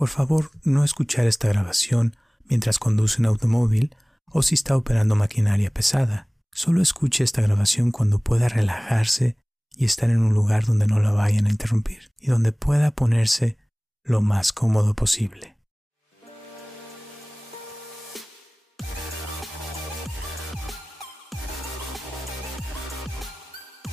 Por favor, no escuchar esta grabación mientras conduce un automóvil o si está operando maquinaria pesada. Solo escuche esta grabación cuando pueda relajarse y estar en un lugar donde no la vayan a interrumpir y donde pueda ponerse lo más cómodo posible.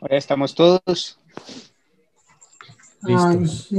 Ahora estamos todos. Listos.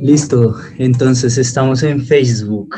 Listo, entonces estamos en Facebook.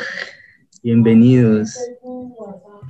Bienvenidos.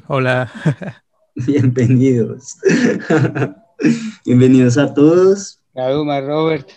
Hola. Bienvenidos. Bienvenidos a todos. Duma, Robert.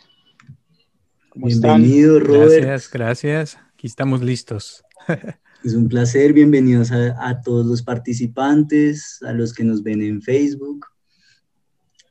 ¿Cómo Bienvenido, Robert. Gracias, gracias. Aquí estamos listos. Es un placer. Bienvenidos a, a todos los participantes, a los que nos ven en Facebook.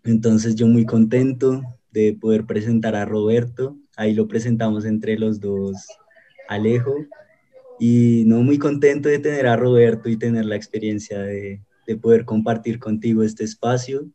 Entonces yo muy contento de poder presentar a Roberto. Ahí lo presentamos entre los dos, Alejo. Y no muy contento de tener a Roberto y tener la experiencia de, de poder compartir contigo este espacio.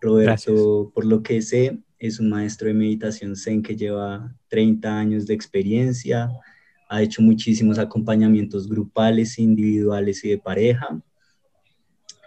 Roberto, por lo que sé, es un maestro de meditación zen que lleva 30 años de experiencia, ha hecho muchísimos acompañamientos grupales, individuales y de pareja.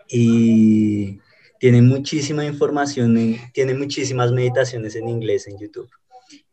Y tiene muchísima información, tiene muchísimas meditaciones en inglés en YouTube.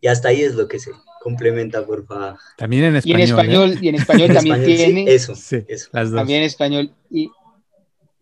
Y hasta ahí es lo que se complementa, por favor. También en español. Y en español, y en español también tiene. eso, eso. Las dos. También en español. Y,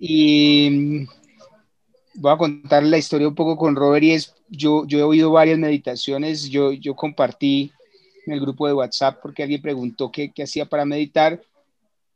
y mm, voy a contar la historia un poco con Robert y es, yo, yo he oído varias meditaciones, yo, yo compartí en el grupo de WhatsApp porque alguien preguntó qué, qué hacía para meditar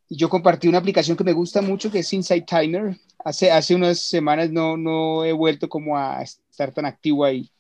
yo compartí una aplicación que me gusta mucho que es Insight Timer. Hace, hace unas semanas no, no he vuelto como a estar tan activo ahí.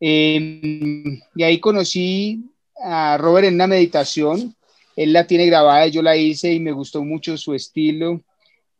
Em, y ahí conocí a Robert en una meditación. Él la tiene grabada, yo la hice y me gustó mucho su estilo.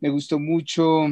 Me gustó mucho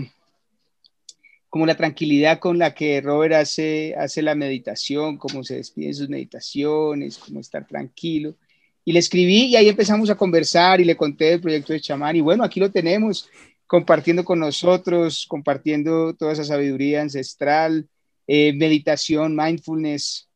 como la tranquilidad con la que Robert hace, hace la meditación, cómo se despide en sus meditaciones, cómo estar tranquilo. Y le escribí y ahí empezamos a conversar y le conté del proyecto de chamán y bueno, aquí lo tenemos compartiendo con nosotros, compartiendo toda esa sabiduría ancestral, eh, meditación, mindfulness.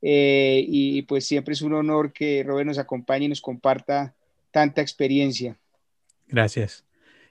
Eh, y pues siempre es un honor que Robert nos acompañe y nos comparta tanta experiencia. Gracias.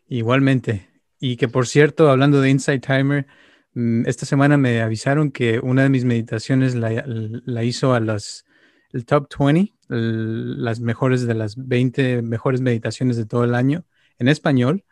Igualmente. Y que por cierto, hablando de Insight Timer, mm, esta semana me avisaron que una de mis meditaciones la, la hizo a las el top 20, las mejores de las 20 mejores meditaciones de todo el año en español,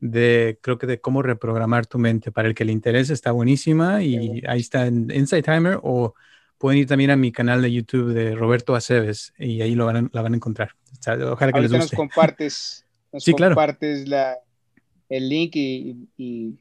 de creo que de cómo reprogramar tu mente. Para el que le interese, está buenísima y ahí está en Insight Timer o pueden ir también a mi canal de YouTube de Roberto Aceves y ahí lo van la van a encontrar. ojalá que les guste. nos compartes, nos sí, claro. compartes la, el link y, y,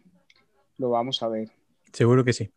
lo vamos a ver. Seguro que sí. Y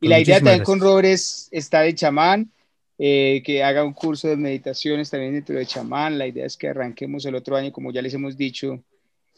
Pues la idea muchísimas también con. Robert es estar de chamán, eh, que haga un curso de meditaciones también dentro de chamán. La idea es que arranquemos el otro año, como ya les hemos dicho,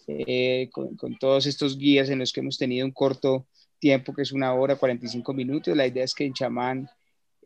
eh, con, con todos estos guías en los que hemos tenido un corto tiempo, que es una hora, 45 minutos. La idea es que en chamán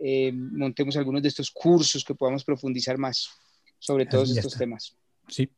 eh, montemos algunos de estos cursos que podamos profundizar más sobre todos Ya estos está. temas. Sí.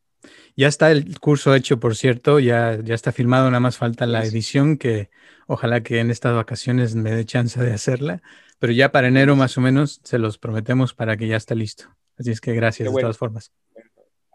Ya está el curso hecho, por cierto, ya, ya está firmado, nada más falta la edición, que ojalá que en estas vacaciones me dé chance de hacerla, pero ya para enero más o menos se los prometemos para que ya esté listo. Así es que gracias Qué de bueno. todas formas.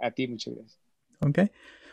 A ti, muchas gracias. Ok.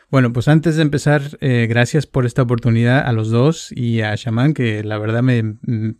Bueno, pues antes de empezar, eh, gracias por esta oportunidad a los dos y a Shaman, que la verdad me, mm,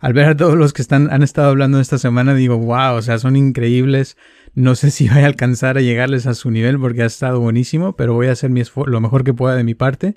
al ver a todos los que están, han estado hablando esta semana, digo, wow, o sea, son increíbles. No sé si voy a alcanzar a llegarles a su nivel porque ha estado buenísimo, pero voy a hacer mi lo mejor que pueda de mi parte.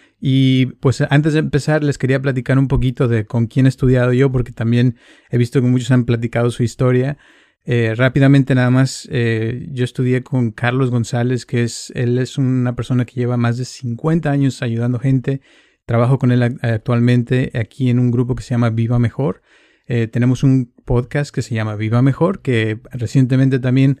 Y pues antes de empezar les quería platicar un poquito de con quién he estudiado yo, porque también he visto que muchos han platicado su historia. Eh, rápidamente nada más, eh, yo estudié con Carlos González, que es, él es una persona que lleva más de 50 años ayudando gente. Trabajo con él ac- actualmente aquí en un grupo que se llama Viva Mejor. Eh, tenemos un podcast que se llama Viva Mejor, que recientemente también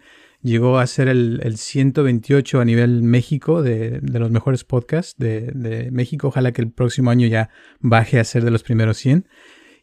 llegó a ser el, el 128 a nivel México de, de los mejores podcasts de, de México. Ojalá que el próximo año ya baje a ser de los primeros 100.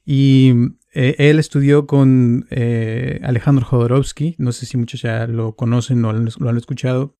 Y eh, él estudió con eh, Alejandro Jodorowsky, no sé si muchos ya lo conocen o lo han, escuchado,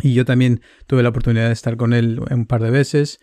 y yo también tuve la oportunidad de estar con él un par de veces.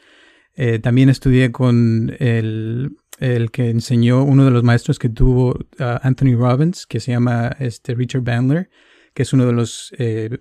Eh, también estudié con el, el, que enseñó uno de los maestros que tuvo uh, Anthony Robbins, que se llama este, Richard Bandler, que es uno de los eh,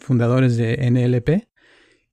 fundadores de NLP.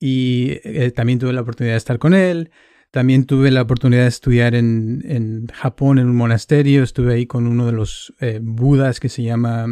Y eh, también tuve la oportunidad de estar con él. También tuve la oportunidad de estudiar en, en Japón en un monasterio. Estuve ahí con uno de los eh, budas que se llama...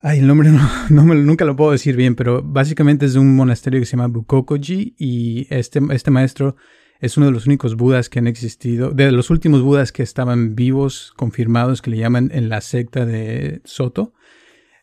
Ay, el nombre no, nunca lo puedo decir bien, pero básicamente es de un monasterio que se llama Bukokoji y este, este maestro es uno de los únicos budas que han existido, de los últimos budas que estaban vivos, confirmados, que le llaman en la secta de Soto.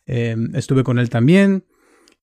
Eh, estuve con él también.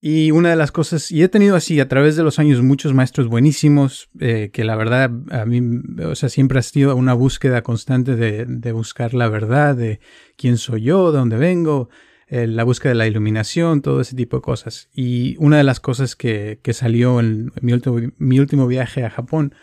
Y una de las cosas, y he tenido así a través de los años muchos maestros buenísimos, eh, que la verdad a mí, o sea, siempre ha sido una búsqueda constante de, de buscar la verdad, de quién soy yo, de dónde vengo, eh, la búsqueda de la iluminación, todo ese tipo de cosas. Y una de las cosas que, que salió en mi último, mi último viaje a Japón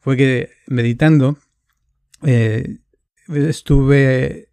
fue que meditando, eh, estuve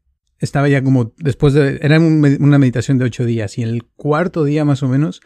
estaba ya como después de, era una meditación de ocho días y el cuarto día más o menos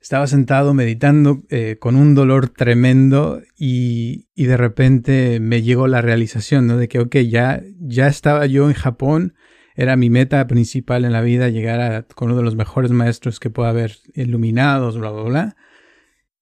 estaba sentado meditando eh, con un dolor tremendo y, y, de repente me llegó la realización, ¿no? De que, ok, ya, ya estaba yo en Japón, era mi meta principal en la vida llegar a, con uno de los mejores maestros que pueda haber iluminados, bla, bla, bla.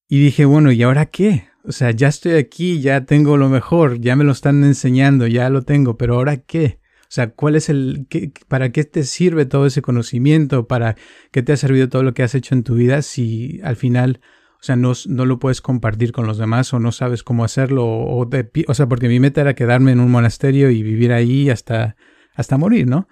Y dije, bueno, ¿y ahora qué? O sea, ya estoy aquí, ya tengo lo mejor, ya me lo están enseñando, ya lo tengo, pero ¿ahora qué? O sea, ¿cuál es el, qué, para qué te sirve todo ese conocimiento? ¿Para qué te ha servido todo lo que has hecho en tu vida si al final, o sea, no, no lo puedes compartir con los demás o no sabes cómo hacerlo? O, o sea, porque mi meta era quedarme en un monasterio y vivir ahí hasta, hasta morir, ¿no?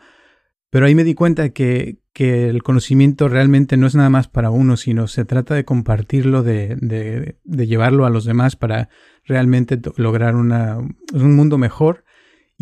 Pero ahí me di cuenta que, que el conocimiento realmente no es nada más para uno, sino se trata de compartirlo, de, de, de llevarlo a los demás para realmente lograr una, un mundo mejor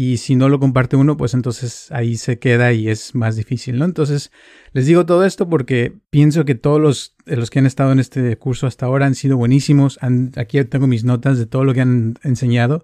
y si no lo comparte uno, pues entonces ahí se queda y es más difícil, ¿no? Entonces, les digo todo esto porque pienso que todos los, los que han estado en este curso hasta ahora han sido buenísimos. aquí tengo mis notas de todo lo que han enseñado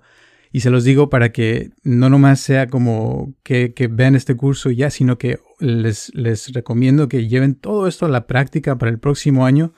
y se los digo para que no nomás sea como que, que vean este curso ya, sino que les, les recomiendo que lleven todo esto a la práctica para el próximo año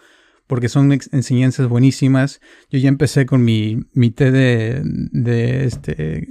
porque son enseñanzas buenísimas. Yo ya empecé con mi, mi té de, de este,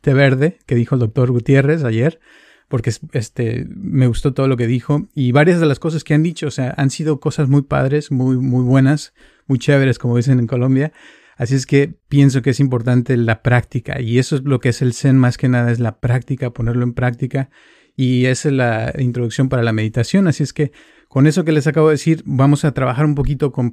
té verde que dijo el doctor Gutiérrez ayer, porque este, me gustó todo lo que dijo y varias de las cosas que han dicho, o sea, han sido cosas muy padres, muy, muy buenas, muy chéveres, como dicen en Colombia. Así es que pienso que es importante la práctica y eso es lo que es el Zen más que nada, es la práctica, ponerlo en práctica y esa es la introducción para la meditación. Así es que con eso que les acabo de decir, vamos a trabajar un poquito con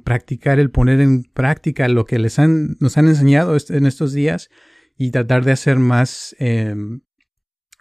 practicar, el poner en práctica lo que les han, nos han enseñado en estos días y tratar de hacer más, em,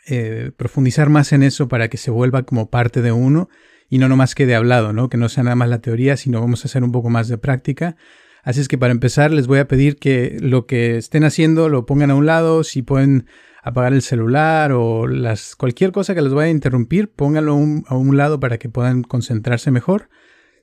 eh, profundizar más en eso para que se vuelva como parte de uno y no nomás quede hablado, ¿no? Que no sea nada más la teoría, sino vamos a hacer un poco más de práctica. Así es que para empezar les voy a pedir que lo que estén haciendo lo pongan a un lado, si pueden apagar el celular o las, cualquier cosa que les vaya a interrumpir, pónganlo a un lado para que puedan concentrarse mejor.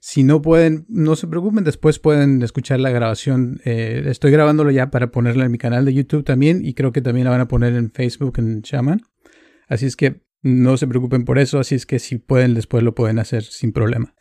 Si no pueden, no se preocupen, después pueden escuchar la grabación. Eh, estoy grabándolo ya para ponerla en mi canal de YouTube también y creo que también la van a poner en Facebook en Shaman. Así es que no se preocupen por eso, así es que si pueden, después lo pueden hacer sin problema.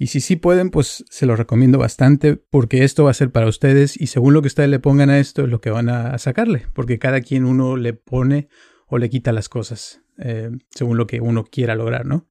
Y si sí pueden, pues se lo recomiendo bastante porque esto va a ser para ustedes y según lo que ustedes le pongan a esto es lo que van a sacarle, porque cada quien uno le pone o le quita las cosas eh, según lo que uno quiera lograr, ¿no?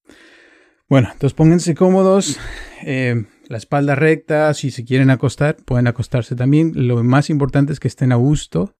Bueno, entonces pónganse cómodos, eh, la espalda recta, si se quieren acostar, pueden acostarse también. Lo más importante es que estén a gusto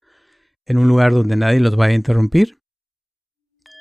en un lugar donde nadie los vaya a interrumpir.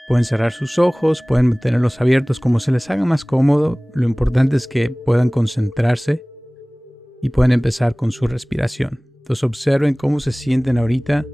Pueden cerrar sus ojos, pueden mantenerlos abiertos como se les haga más cómodo. Lo importante es que puedan concentrarse y pueden empezar con su respiración. Entonces observen cómo se sienten ahorita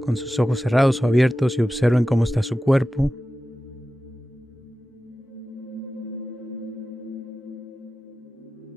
con sus ojos cerrados o abiertos y observen cómo está su cuerpo.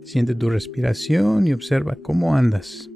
Siente tu respiración y observa cómo andas.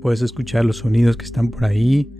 Puedes escuchar los sonidos que están por ahí.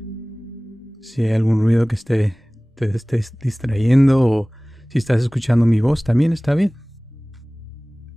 Si hay algún ruido que esté, te esté distrayendo o si estás escuchando mi voz, también está bien.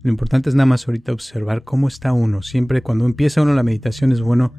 Lo importante es nada más ahorita observar cómo está uno. Siempre cuando empieza uno la meditación es bueno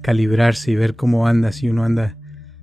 calibrarse y ver cómo anda, si uno anda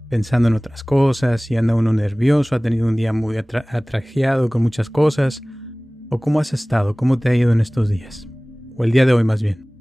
pensando en otras cosas, si anda uno nervioso, ha tenido un día muy atrajeado con muchas cosas, o cómo has estado, cómo te ha ido en estos días, o el día de hoy más bien.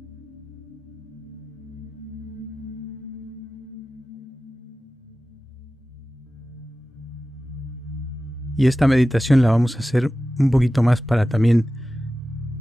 Y esta meditación la vamos a hacer un poquito más para también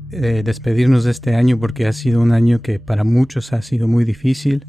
eh, despedirnos de este año porque ha sido un año que para muchos ha sido muy difícil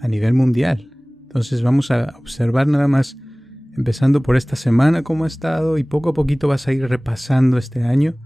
a nivel mundial. Entonces vamos a observar nada más, empezando por esta semana cómo ha estado y poco a poquito vas a ir repasando este año,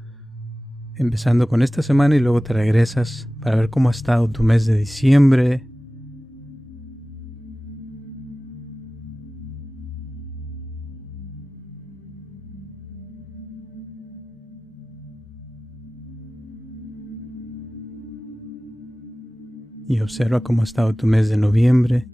empezando con esta semana y luego te regresas para ver cómo ha estado tu mes de diciembre, y observa cómo ha estado tu mes de noviembre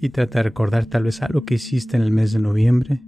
y trata de recordar tal vez algo que hiciste en el mes de noviembre.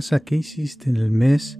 Repasa qué hiciste en el mes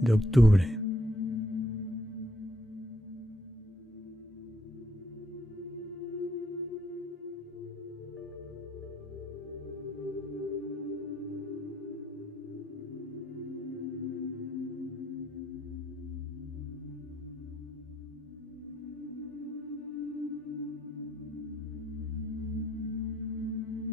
de octubre.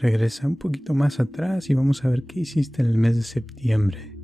Regresa un poquito más atrás y vamos a ver qué hiciste en el mes de septiembre.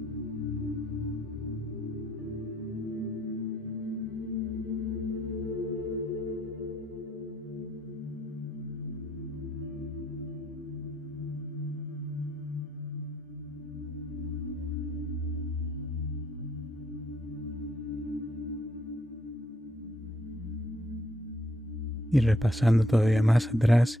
y repasando todavía más atrás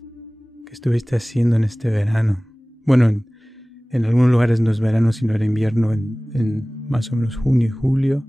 estuviste haciendo en este verano. Bueno, en, algunos lugares no es verano, sino era invierno en, en más o menos junio julio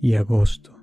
y agosto.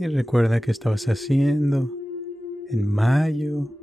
Y recuerda que estabas haciendo en mayo.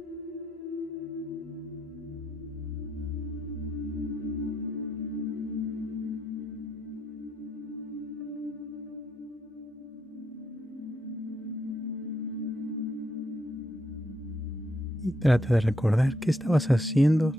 Y trata de recordar qué estabas haciendo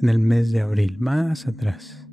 en el mes de abril, más atrás.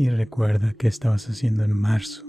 Y recuerda qué estabas haciendo en marzo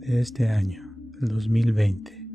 de este año, el 2020.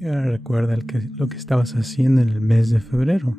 Y ahora recuerda lo que estabas haciendo en el mes de febrero.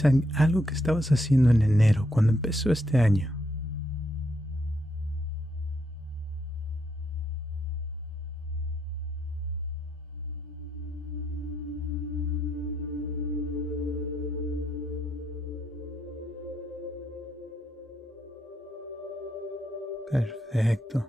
Piensa en algo que estabas haciendo en enero, cuando empezó este año. Perfecto.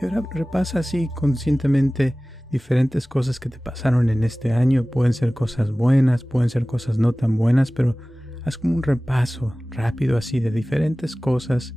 Y ahora repasa así conscientemente diferentes cosas que te pasaron en este año. Pueden ser cosas buenas, pueden ser cosas no tan buenas, pero haz como un repaso rápido así de diferentes cosas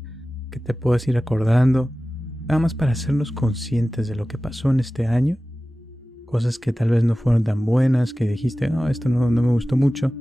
que te puedas ir acordando, nada más para hacernos conscientes de lo que pasó en este año. Cosas que tal vez no fueron tan buenas, que dijiste, no, esto no, no me gustó mucho,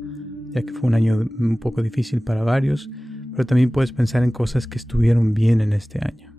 ya que fue un año un poco difícil para varios, pero también puedes pensar en cosas que estuvieron bien en este año.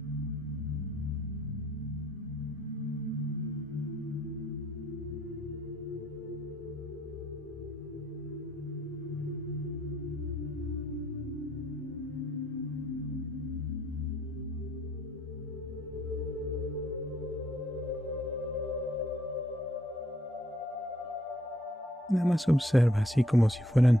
Más observa, así como si fueran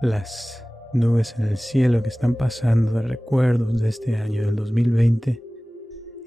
las nubes en el cielo que están pasando de recuerdos de este año, del 2020.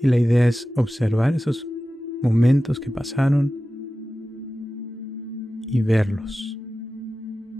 Y la idea es observar esos momentos que pasaron y verlos.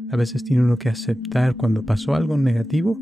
A veces tiene uno que aceptar cuando pasó algo negativo,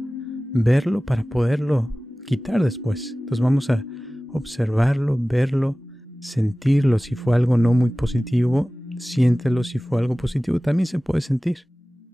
verlo para poderlo quitar después. Entonces vamos a observarlo, verlo, sentirlo si fue algo no muy positivo Siéntelo si fue algo positivo, también se puede sentir.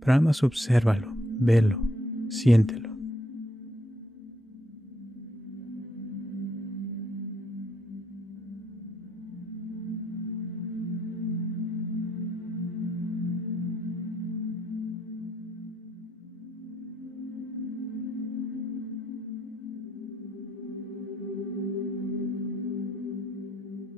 Pero obsérvalo, velo, siéntelo.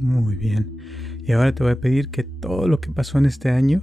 Muy bien. Y ahora te voy a pedir que todo lo que pasó en este año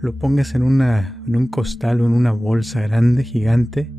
lo pongas en, una, en un costal o en una bolsa grande, gigante.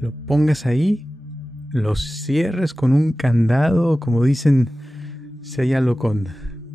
Lo pongas ahí, lo cierres con un candado, como dicen, séllalo con,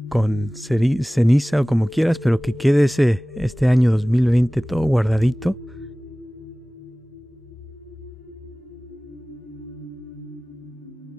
con ceniza o como quieras, pero que quede ese, este año 2020 todo guardadito.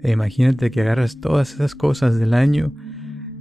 E imagínate que agarras todas esas cosas del año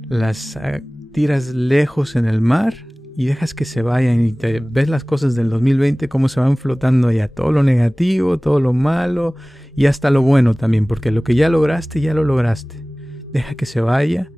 las ah, tiras lejos en el mar y dejas que se vayan y te ves las cosas del 2020 cómo se van flotando allá, todo lo negativo, todo lo malo y hasta lo bueno también, porque lo que ya lograste, ya lo lograste. Deja que se vaya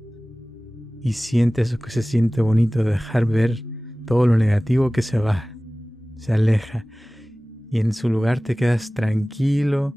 y siente eso que se siente bonito, dejar ver todo lo negativo que se va, se aleja y en su lugar te quedas tranquilo,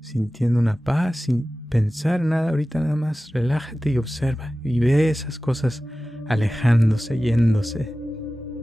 sintiendo una paz, pensar nada ahorita nada más, relájate y observa y ve esas cosas alejándose, yéndose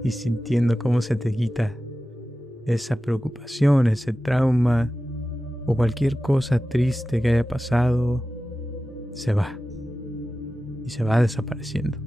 y sintiendo cómo se te quita esa preocupación, ese trauma o cualquier cosa triste que haya pasado, se va y se va desapareciendo.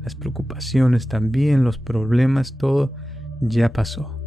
Las preocupaciones también, los problemas, todo ya pasó.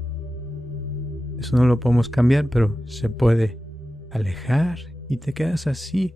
Eso no lo podemos cambiar, pero se puede alejar y te quedas así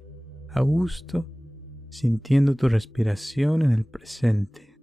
a gusto, sintiendo tu respiración en el presente.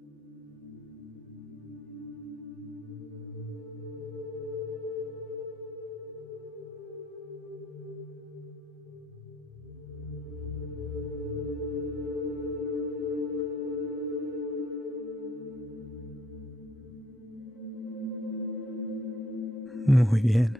Muy bien.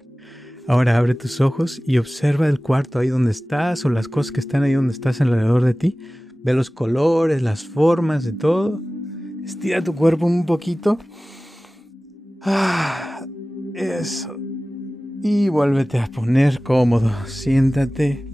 Ahora abre tus ojos y observa el cuarto ahí donde estás o las cosas que están ahí donde estás alrededor de ti. Ve los colores, las formas de todo. Estira tu cuerpo un poquito. Ah, eso. Y vuélvete a poner cómodo. Siéntate.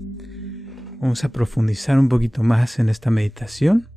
Vamos a profundizar un poquito más en esta meditación.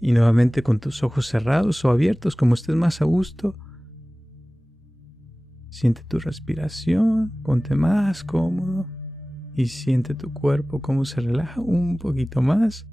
Y nuevamente con tus ojos cerrados o abiertos como estés más a gusto. Siente tu respiración, ponte más cómodo. y siente tu cuerpo cómo se relaja un poquito más.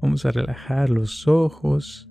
Vamos a relajar los ojos.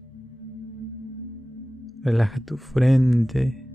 Relaja tu frente.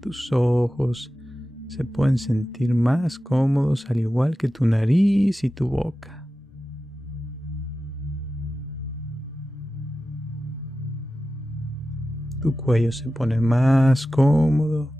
Tus ojos se pueden sentir más cómodos al igual que tu nariz y tu boca. Tu cuello se pone más cómodo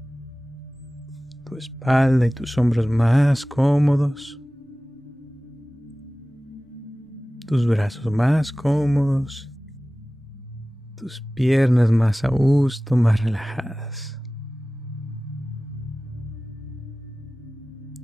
tu espalda y tus hombros más cómodos, tus brazos más cómodos, tus piernas más a gusto, más relajadas.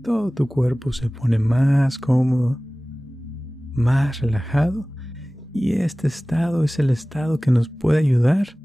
Todo tu cuerpo se pone más cómodo, más relajado y este estado es el estado que nos puede ayudar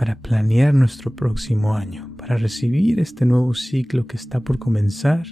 para planear nuestro próximo año, para recibir este nuevo ciclo que está por comenzar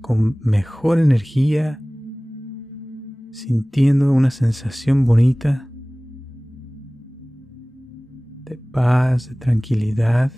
con mejor energía, sintiendo una sensación bonita de paz, de tranquilidad.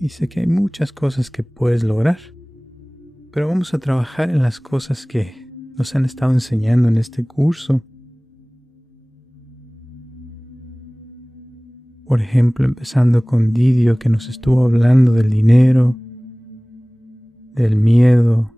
Y sé que hay muchas cosas que puedes lograr pero vamos a trabajar en las cosas que nos han estado enseñando en este curso. Por ejemplo, empezando con Didio que nos estuvo hablando del dinero, del miedo,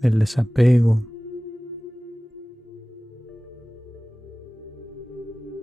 del desapego.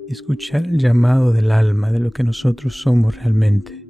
Escuchar el llamado del alma de lo que nosotros somos realmente.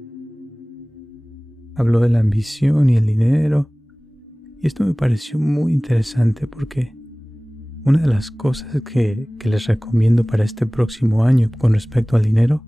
Habló de la ambición y el dinero y esto me pareció muy interesante porque una de las cosas que, les recomiendo para este próximo año con respecto al dinero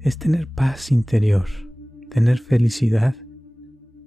es tener paz interior, tener felicidad,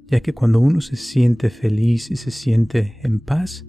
ya que cuando uno se siente feliz y se siente en paz,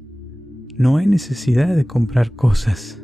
no hay necesidad de comprar cosas.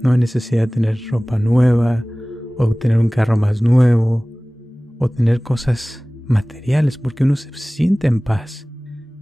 No hay necesidad de tener ropa nueva o tener un carro más nuevo o tener cosas materiales porque uno se siente en paz.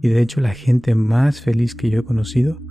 Y de hecho la gente más feliz que yo he conocido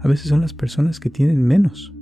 a veces son las personas que tienen menos.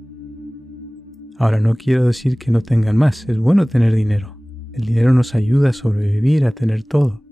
Ahora no quiero decir que no tengan más, es bueno tener dinero. El dinero nos ayuda a sobrevivir, a tener todo.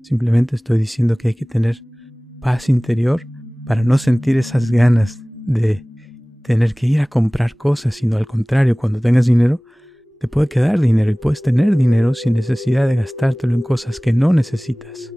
Simplemente estoy diciendo que hay que tener paz interior para no sentir esas ganas de tener que ir a comprar cosas, sino al contrario, cuando tengas dinero, te puede quedar dinero y puedes tener dinero sin necesidad de gastártelo en cosas que no necesitas.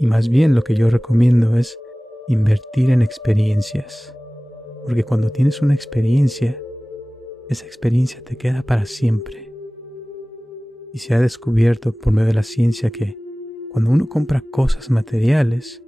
Y más bien lo que yo recomiendo es invertir en experiencias. Porque cuando tienes una experiencia, esa experiencia te queda para siempre. Y se ha descubierto por medio de la ciencia que cuando uno compra cosas materiales,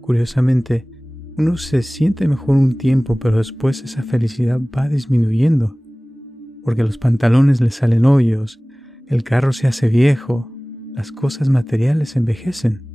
curiosamente, uno se siente mejor un tiempo, pero después esa felicidad va disminuyendo. Porque los pantalones le salen hoyos, el carro se hace viejo, las cosas materiales envejecen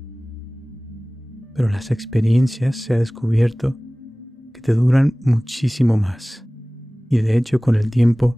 pero las experiencias se ha descubierto que te duran muchísimo más. Y de hecho con el tiempo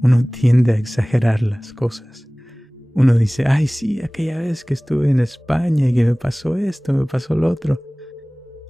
uno tiende a exagerar las cosas. Uno dice, ay sí, aquella vez que estuve en España y que me pasó esto, me pasó lo otro.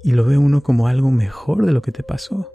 Y lo ve uno como algo mejor de lo que te pasó.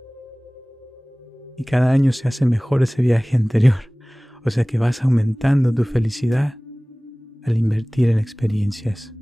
Y cada año se hace mejor ese viaje anterior. O sea que vas aumentando tu felicidad al invertir en experiencias.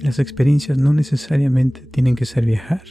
Las experiencias no necesariamente tienen que ser viajar.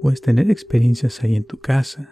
Puedes tener experiencias ahí en tu casa.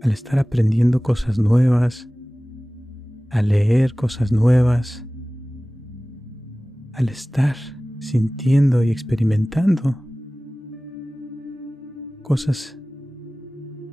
Al estar aprendiendo cosas nuevas, al leer cosas nuevas, al estar sintiendo y experimentando cosas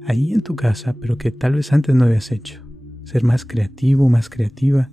ahí en tu casa, pero que tal vez antes no habías hecho. Ser más creativo, más creativa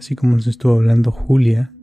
Así como nos estuvo hablando Julia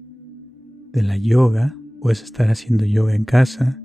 de la yoga, puedes estar haciendo yoga en casa,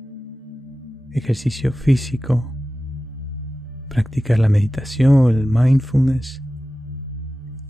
ejercicio físico, practicar la meditación, el mindfulness.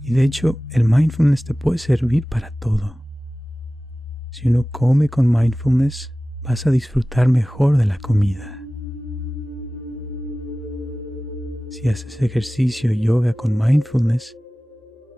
Y de hecho, el mindfulness te puede servir para todo. Si uno come con mindfulness, vas a disfrutar mejor de la comida. Si haces ejercicio yoga con mindfulness,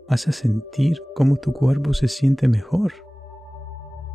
vas a sentir cómo tu cuerpo se siente mejor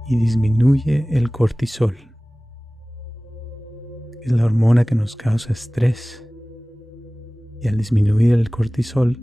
y disminuye el cortisol. Es la hormona que nos causa estrés. Y al disminuir el cortisol,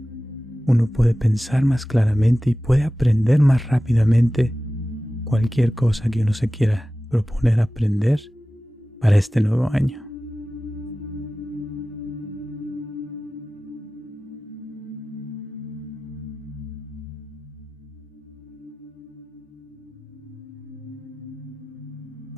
uno puede pensar más claramente y puede aprender más rápidamente cualquier cosa que uno se quiera proponer aprender para este nuevo año.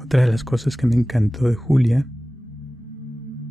Otra de las cosas que me encantó de Julia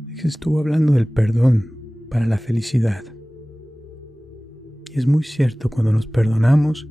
es que estuvo hablando del perdón para la felicidad. Y es muy cierto cuando nos perdonamos,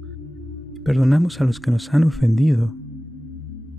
perdonamos a los que nos han ofendido,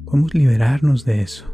podemos liberarnos de eso.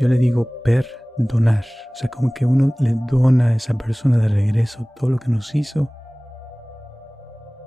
Yo le digo perdonar, o sea, como que uno le dona a esa persona de regreso todo lo que nos hizo.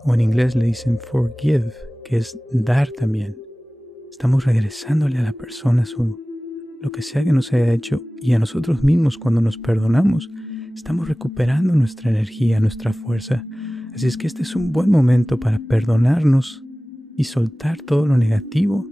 O en inglés le dicen forgive, que es dar también. Estamos regresándole a la persona su, lo que sea que nos haya hecho y a nosotros mismos cuando nos perdonamos, estamos recuperando nuestra energía, nuestra fuerza. Así es que este es un buen momento para perdonarnos y soltar todo lo negativo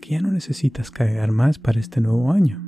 que ya no necesitas cargar más para este nuevo año.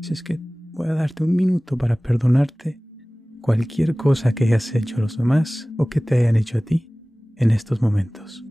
Así es que voy a darte un minuto para perdonarte cualquier cosa que hayas hecho a los demás o que te hayan hecho a ti en estos momentos.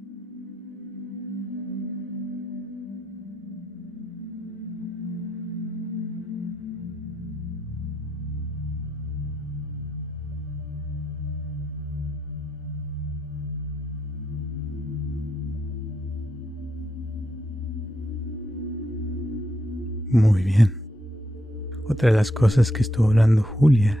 De las cosas que estuvo hablando Julia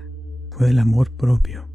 fue del amor propio.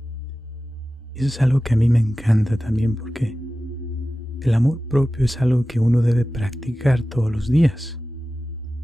Y eso es algo que a mí me encanta también porque el amor propio es algo que uno debe practicar todos los días.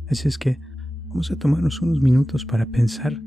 Así es que vamos a tomarnos unos minutos para pensar,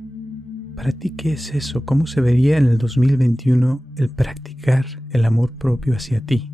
para ti, ¿qué es eso? ¿Cómo se vería en el 2021 el practicar el amor propio hacia ti?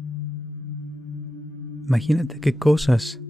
Imagínate qué cosas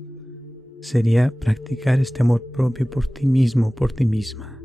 sería practicar este amor propio por ti mismo, por ti misma.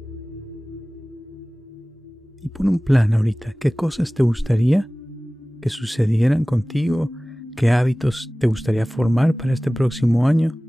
Y pon un plan ahorita, ¿qué cosas te gustaría que sucedieran contigo? ¿Qué hábitos te gustaría formar para este próximo año?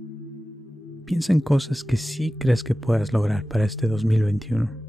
Piensa en cosas que sí crees que puedas lograr para este 2021.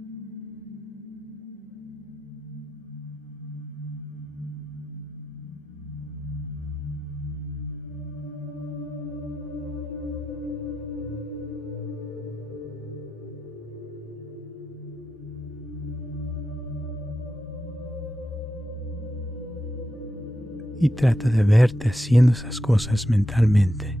Trata de verte haciendo esas cosas mentalmente.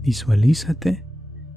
Visualízate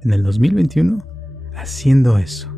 en el 2021 haciendo eso,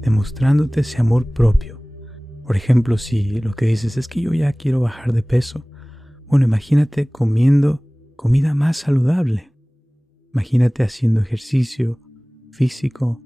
demostrándote ese amor propio. Por ejemplo, si lo que dices es que yo ya quiero bajar de peso, bueno, imagínate comiendo comida más saludable. Imagínate haciendo ejercicio físico.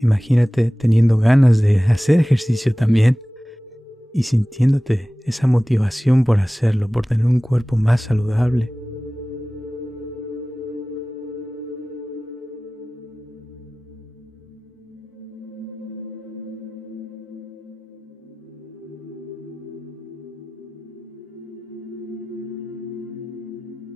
Imagínate teniendo ganas de hacer ejercicio también y sintiéndote esa motivación por hacerlo, por tener un cuerpo más saludable,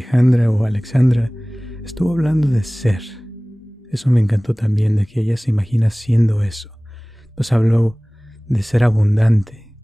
Alejandra o Alexandra estuvo hablando de ser. Eso me encantó también, de que ella se imagina siendo eso. Nos habló de ser abundante,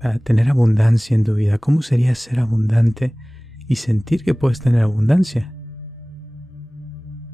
a tener abundancia en tu vida. ¿Cómo sería ser abundante y sentir que puedes tener abundancia?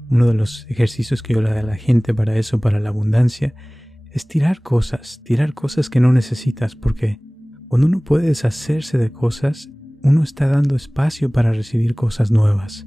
uno de los ejercicios que yo le doy a la gente para eso, para la abundancia, es tirar cosas, tirar cosas que no necesitas, porque cuando uno puede deshacerse de cosas, uno está dando espacio para recibir cosas nuevas.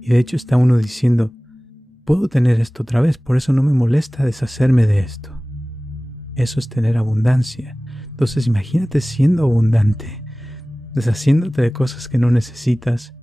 Y de hecho está uno diciendo, puedo tener esto otra vez, por eso no me molesta deshacerme de esto. Eso es tener abundancia. Entonces imagínate siendo abundante, deshaciéndote de cosas que no necesitas,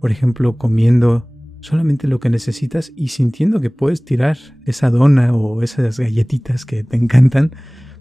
por ejemplo, comiendo solamente lo que necesitas y sintiendo que puedes tirar esa dona o esas galletitas que te encantan,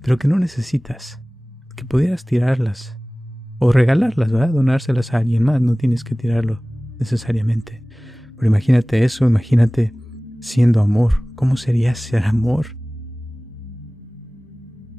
pero que no necesitas, que pudieras tirarlas o regalarlas, ¿verdad? Donárselas a alguien más, no tienes que tirarlo necesariamente. Pero imagínate eso, imagínate siendo amor, ¿cómo sería ser amor?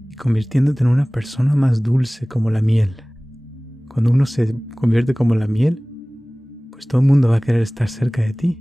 Y convirtiéndote en una persona más dulce como la miel. Cuando uno se convierte como la miel, pues todo el mundo va a querer estar cerca de ti,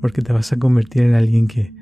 porque te vas a convertir en alguien que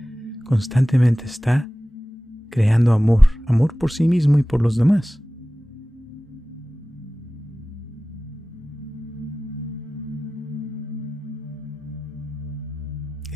constantemente está creando amor, amor por sí mismo y por los demás.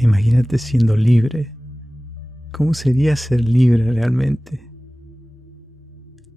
Imagínate siendo libre. ¿Cómo sería ser libre realmente?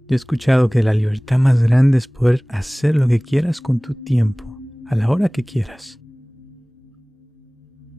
Yo he escuchado que la libertad más grande es poder hacer lo que quieras con tu tiempo a la hora que quieras.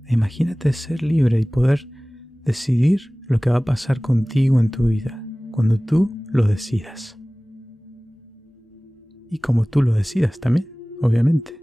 Imagínate ser libre y poder decidir lo que va a pasar contigo en tu vida cuando tú lo decidas. Y como tú lo decidas también, obviamente.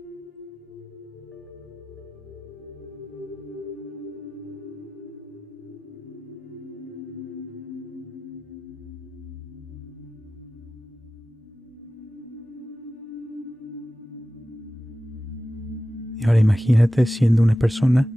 Ahora imagínate siendo una persona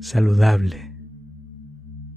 saludable.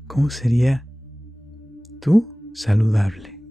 ¿Cómo sería tú saludable?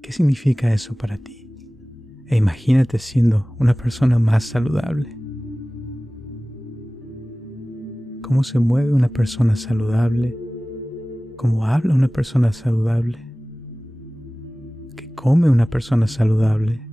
¿Qué significa eso para ti? E imagínate siendo una persona más saludable. ¿Cómo se mueve una persona saludable? ¿Cómo habla una persona saludable? ¿Qué come una persona saludable?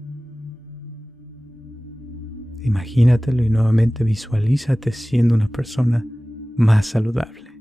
Imagínatelo y nuevamente visualízate siendo una persona más saludable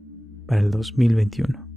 para el 2021.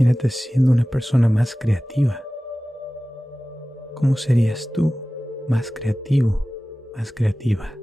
Imagínate siendo una persona más creativa. ¿Cómo serías tú más creativo, más creativa?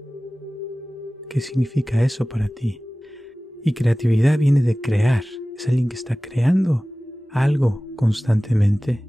¿Qué significa eso para ti? Y creatividad viene de crear. Es alguien que está creando algo constantemente.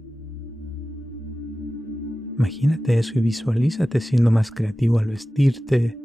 Imagínate eso y visualízate siendo más creativo al vestirte,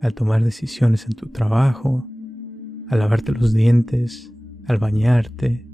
al tomar decisiones en tu trabajo, al lavarte los dientes, al bañarte,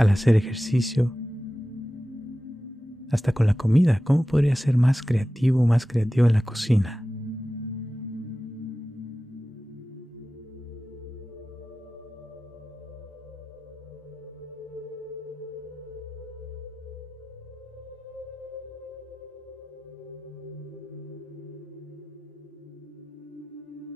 al hacer ejercicio, hasta con la comida. ¿Cómo podría ser más creativo, más creativo en la cocina?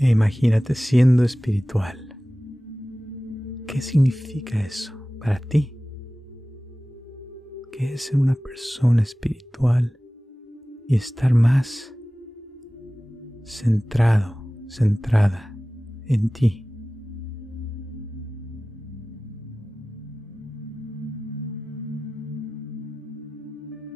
E imagínate siendo espiritual. ¿Qué significa eso para ti? ¿Qué es ser una persona espiritual y estar más centrado, centrada en ti?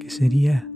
¿Qué sería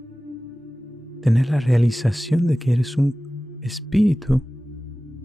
tener la realización de que eres un espíritu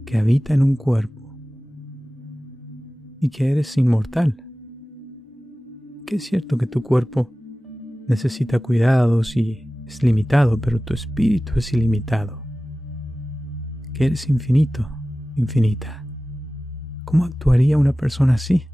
que habita en un cuerpo y que eres inmortal. Que es cierto que tu cuerpo necesita cuidados y es limitado, pero tu espíritu es ilimitado. Que eres infinito, infinita. ¿Cómo actuaría una persona así?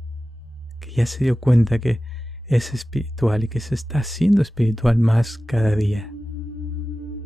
Que ya se dio cuenta que es espiritual y que se está haciendo espiritual más cada día.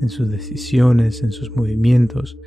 En sus decisiones, en sus movimientos,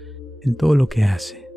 en todo lo que hace.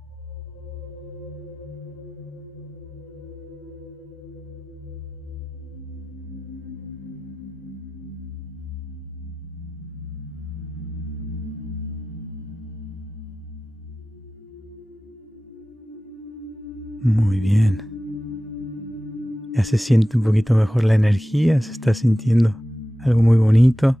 Se siente un poquito mejor la energía, se está sintiendo algo muy bonito.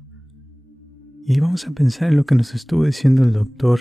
Y vamos a pensar en lo que nos estuvo diciendo el doctor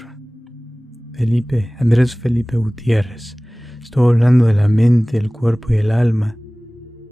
Felipe, Andrés Felipe Gutiérrez. Estuvo hablando de la mente, el cuerpo y el alma,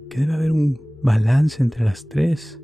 que debe haber un balance entre las tres.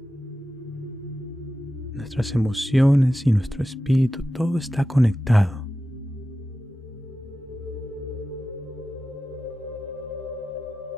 Nuestras emociones y nuestro espíritu, todo está conectado.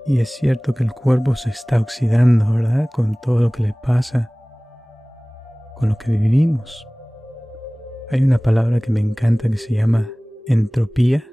Y es cierto que el cuerpo se está oxidando, ¿verdad? Con todo lo que le pasa, con lo que vivimos. Hay una palabra que me encanta que se llama entropía,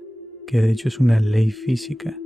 que de hecho es una ley física.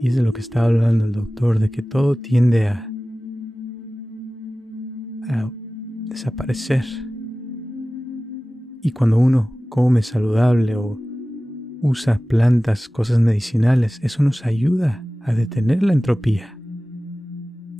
Y es de lo que estaba hablando el doctor, de que todo tiende a, a desaparecer. Y cuando uno come saludable o usa plantas, cosas medicinales, eso nos ayuda a detener la entropía.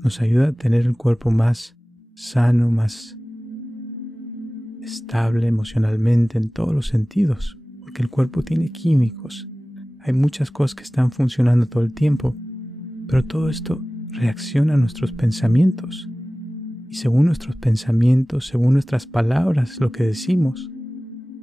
Nos ayuda a tener el cuerpo más sano, más estable emocionalmente en todos los sentidos, porque el cuerpo tiene químicos. Hay muchas cosas que están funcionando todo el tiempo, pero todo esto reacciona a nuestros pensamientos. Y según nuestros pensamientos, según nuestras palabras, lo que decimos,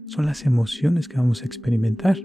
son las emociones que vamos a experimentar.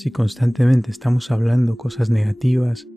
Si constantemente. Estamos hablando cosas negativas,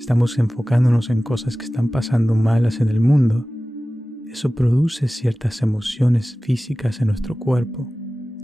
estamos enfocándonos en cosas que están pasando malas en el mundo, eso produce ciertas emociones físicas en nuestro cuerpo,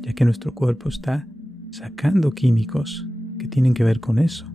ya que nuestro cuerpo está sacando químicos que tienen que ver con eso.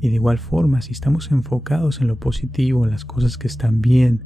Y de igual forma, si estamos enfocados en lo positivo, en las cosas que están bien,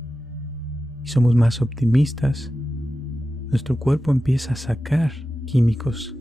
y somos más optimistas, nuestro cuerpo empieza a sacar químicos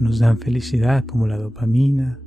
nos dan felicidad como la dopamina.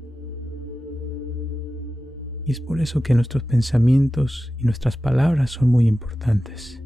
Y es por eso que nuestros pensamientos y nuestras palabras son muy importantes.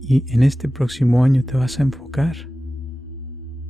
Y en este próximo año te vas a enfocar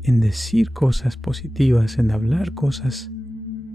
en decir cosas positivas, en hablar cosas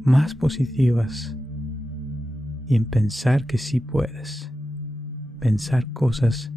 más positivas y en pensar que sí puedes. Pensar cosas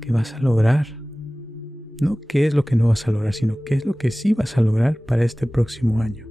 que vas a lograr no qué es lo que no vas a lograr, sino qué es lo que sí vas a lograr para este próximo año.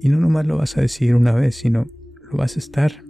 Y no nomás lo vas a decir una vez, sino lo vas a estar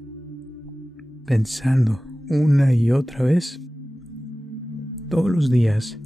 pensando una y otra vez todos los días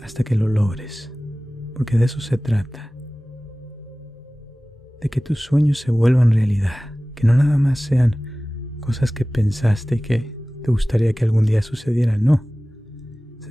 hasta que lo logres. Porque de eso se trata. De que tus sueños se vuelvan realidad. Que no nada más sean cosas que pensaste y que te gustaría que algún día sucedieran. No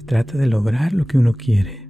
trata de lograr lo que uno quiere.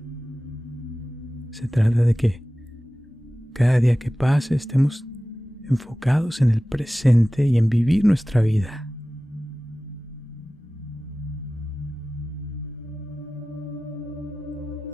Se trata de que cada día que pase estemos enfocados en el presente y en vivir nuestra vida.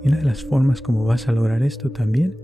Y una de las formas como vas a lograr esto también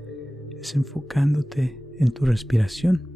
es enfocándote en tu respiración.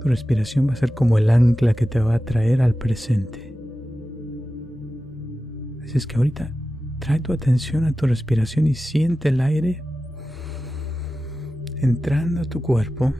Tu respiración va a ser como el ancla que te va a traer al presente. Es que ahorita trae tu atención a tu respiración y siente el aire entrando a tu cuerpo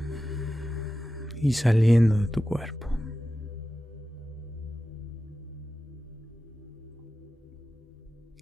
y saliendo de tu cuerpo.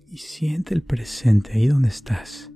Y siente el presente ahí donde estás.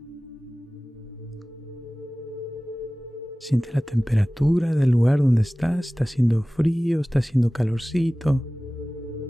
Siente la temperatura del lugar donde estás. Está haciendo frío, está haciendo calorcito,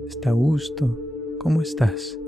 está a gusto. ¿Cómo estás?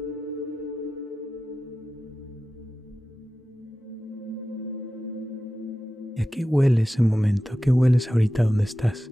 ¿Y a qué huele ese momento? ¿A qué hueles ahorita donde estás?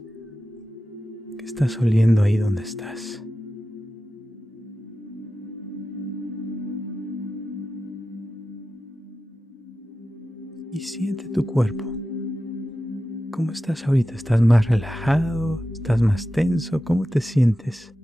¿Qué estás oliendo ahí donde estás? Y siente tu cuerpo. ¿Cómo estás ahorita? ¿Estás más relajado? ¿Estás más tenso? ¿Cómo te sientes?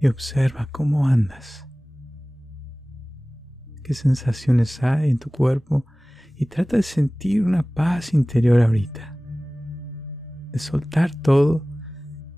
Y observa cómo andas. ¿Qué sensaciones hay en tu cuerpo? Y trata de sentir una paz interior ahorita. De soltar todo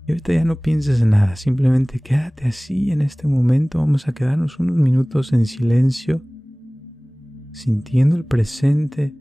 y ahorita ya no pienses en nada, simplemente quédate así en este momento. Vamos a quedarnos unos minutos en silencio, sintiendo el presente.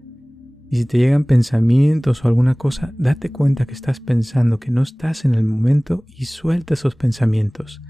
Y si te llegan pensamientos o alguna cosa, date cuenta que estás pensando, que no estás en el momento y suelta esos pensamientos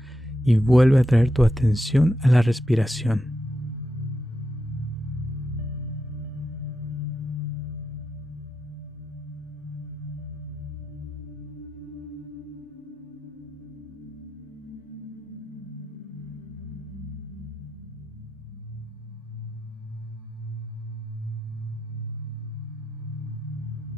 y vuelve a traer tu atención a la respiración.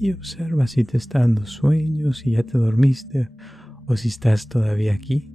Y observa si te está dando sueños, si ya te dormiste o si estás todavía aquí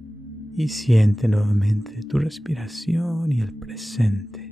y siente nuevamente tu respiración y el presente.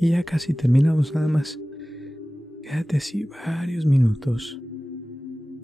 Y ya casi terminamos nada más. Quédate así varios minutos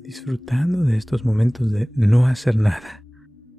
disfrutando de estos momentos de no hacer nada.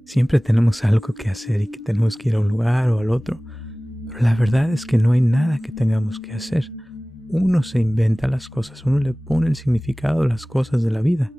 Siempre tenemos algo que hacer y que tenemos que ir a un lugar o al otro. Pero la verdad es que no hay nada que tengamos que hacer. Uno se inventa las cosas, uno le pone el significado a las cosas de la vida.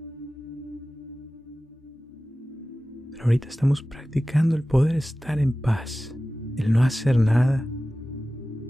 Pero ahorita estamos practicando el poder estar en paz, el no hacer nada,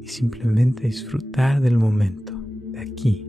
simplemente disfrutar del momento, de aquí,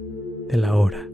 de la hora.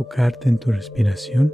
Enfocarte en tu respiración,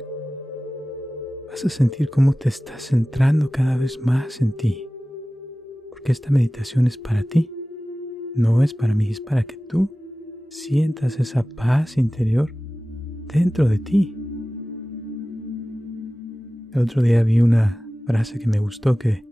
vas a sentir cómo te estás centrando cada vez más en ti. Porque esta meditación es para ti, no es para mí, es para que tú sientas esa paz interior dentro de ti. El otro día vi una frase que me gustó que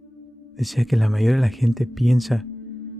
decía que la mayoría de la gente piensa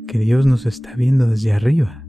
que Dios nos está viendo desde arriba,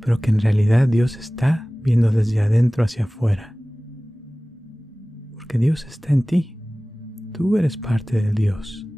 pero que en realidad Dios está viendo desde adentro hacia afuera. Porque Dios está en ti. Tú eres parte de Dios.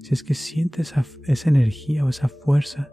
Si es que sientes esa, esa energía o esa fuerza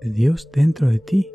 de Dios dentro de ti,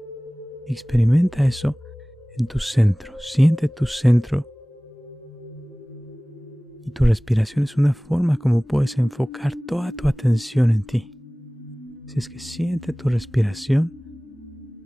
experimenta eso en tu centro. Siente tu centro. Y tu respiración es una forma como puedes enfocar toda tu atención en ti. Si es que siente tu respiración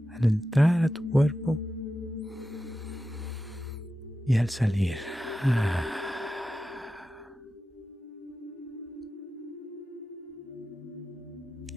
al entrar a tu cuerpo y al salir.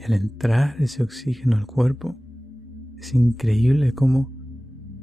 Al entrar ese oxígeno al cuerpo, es increíble cómo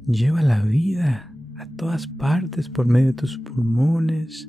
lleva la vida a todas partes por medio de tus pulmones,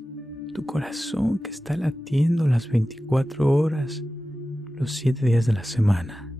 tu corazón que está latiendo las 24 horas, los 7 días de la semana.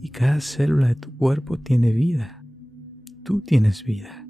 Y cada célula de tu cuerpo tiene vida. Tú tienes vida.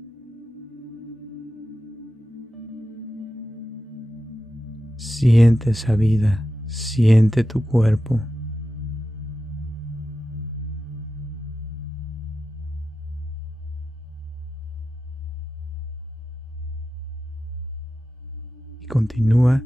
Siente esa vida, siente tu cuerpo. Y continúa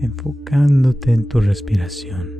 enfocándote en tu respiración.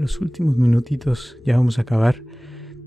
Los últimos minutitos, ya vamos a acabar.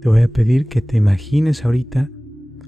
Te voy a pedir que te imagines ahorita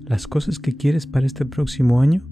las cosas que quieres para este próximo año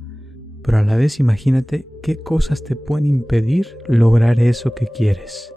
pero a la vez imagínate qué cosas te pueden impedir lograr eso que quieres.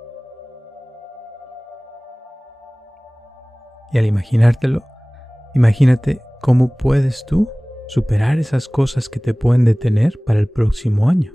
Y al imaginártelo, imagínate cómo puedes tú superar esas cosas que te pueden detener para el próximo año.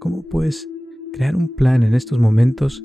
¿Cómo puedes crear un plan en estos momentos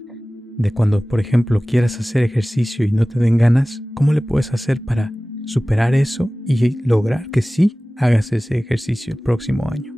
de cuando, por ejemplo, quieras hacer ejercicio y no te den ganas? ¿Cómo le puedes hacer para superar eso y lograr que sí hagas ese ejercicio el próximo año?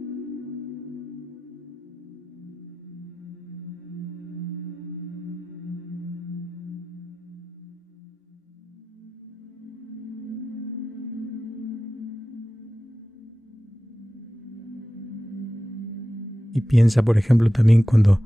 Y piensa, por ejemplo, también cuando,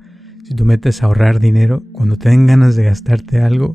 si tú metes a ahorrar dinero, cuando te den ganas de gastarte algo,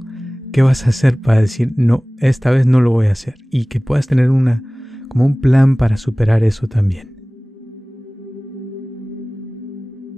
¿qué vas a hacer para decir, no, esta vez no lo voy a hacer? Y que puedas tener una, como un plan para superar eso también.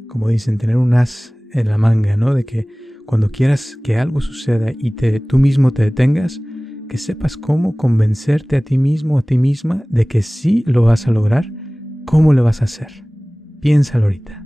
Como dicen, tener un as en la manga, ¿no? De que cuando quieras que algo suceda y te, tú mismo te detengas, que sepas cómo convencerte a ti mismo, a ti misma, de que sí lo vas a lograr, cómo lo vas a hacer. Piénsalo ahorita.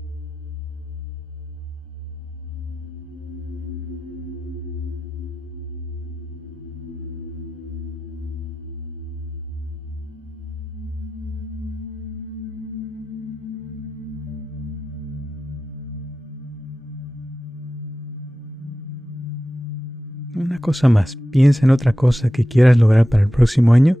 Una cosa más, piensa en otra cosa que quieras lograr para el próximo año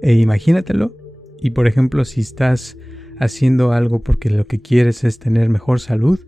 e imagínatelo. Y por ejemplo, si estás haciendo algo porque lo que quieres es tener mejor salud,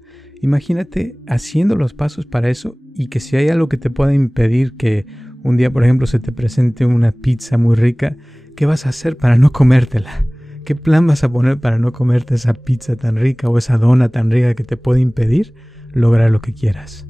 imagínate haciendo los pasos para eso y que si hay algo que te pueda impedir que un día, por ejemplo, se te presente una pizza muy rica, ¿qué vas a hacer para no comértela? ¿Qué plan vas a poner para no comerte esa pizza tan rica o esa dona tan rica que te puede impedir lograr lo que quieras?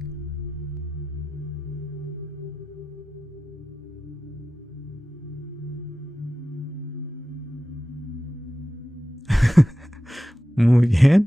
Muy bien.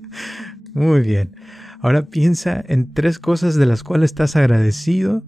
Muy bien. Ahora piensa en tres cosas de las cuales estás agradecido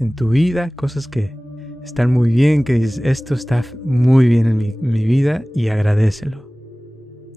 en tu vida, cosas que están muy bien, que dices, esto está muy bien en mi, mi vida y agradecelo.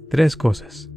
Tres cosas.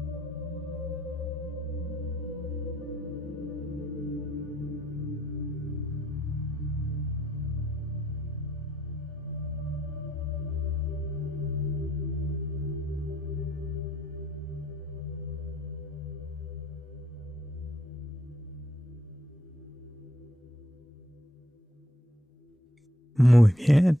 Muy bien.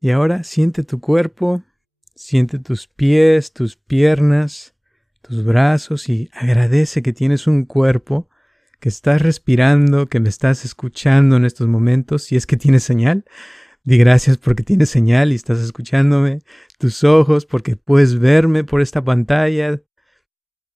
Y ahora siente tu cuerpo, siente tus pies, tus piernas, tus brazos y agradece que tienes un cuerpo, que estás respirando, que me estás escuchando en estos momentos. Si es que tienes señal, di gracias porque tienes señal y estás escuchándome. Tus ojos porque puedes verme por esta pantalla.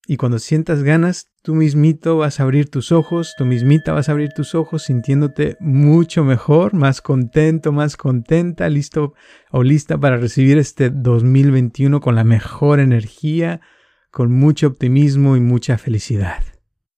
Y cuando sientas ganas, tú mismito vas a abrir tus ojos, tú mismita vas a abrir tus ojos sintiéndote mucho mejor, más contento, más contenta, listo o lista para recibir este 2021 con la mejor energía, con mucho optimismo y mucha felicidad.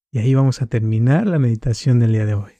Y ahí vamos a terminar la meditación del día de hoy.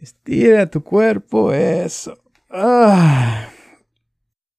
Estira tu cuerpo, eso. Ah.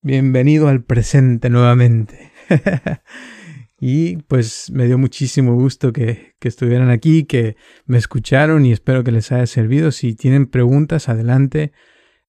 Bienvenido al presente nuevamente. y pues me dio muchísimo gusto que, estuvieran aquí, que me escucharon y espero que les haya servido. Si tienen preguntas, adelante.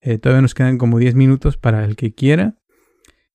Eh, todavía nos quedan como 10 minutos para el que quiera.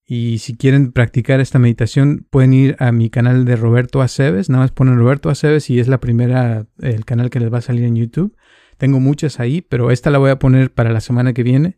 Y si quieren practicar esta meditación, pueden ir a mi canal de Roberto Aceves. Nada más ponen Roberto Aceves y es la primera, el canal que les va a salir en YouTube. Tengo muchas ahí, pero esta la voy a poner para la semana que viene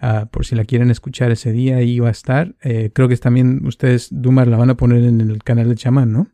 Ah, por si la quieren escuchar ese día, ahí va a estar. Eh, creo que también ustedes, Dumar, la van a poner en el canal de chamán, ¿no?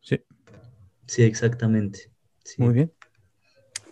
Sí. Sí, exactamente. Muy bien.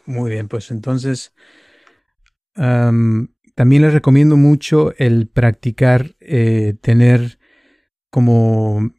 Muy bien, pues entonces también les recomiendo mucho el practicar, eh, tener como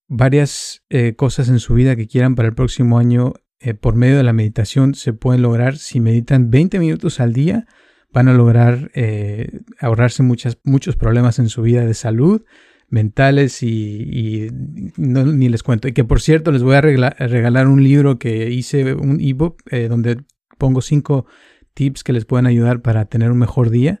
varias eh, cosas en su vida que quieran para el próximo año por medio de la meditación se pueden lograr. Si meditan 20 minutos al día, van a lograr eh, ahorrarse muchas, muchos problemas en su vida de salud, mentales y, ni les cuento. Y que por cierto les voy a regalar un libro que hice, un ebook, donde pongo cinco tips que les pueden ayudar para tener un mejor día.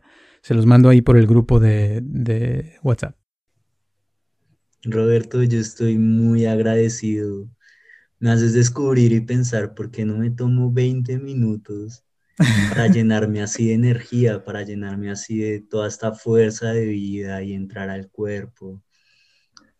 Se los mando ahí por el grupo de, de WhatsApp. Roberto, yo estoy muy agradecido. Me haces descubrir y pensar por qué no me tomo 20 minutos para llenarme así de energía, para llenarme así de toda esta fuerza de vida y entrar al cuerpo.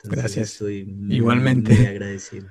gracias. Estoy muy, Igualmente. Muy agradecido.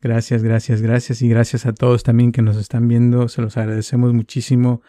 Gracias, gracias, gracias y gracias a todos también que nos están viendo. Se los agradecemos muchísimo.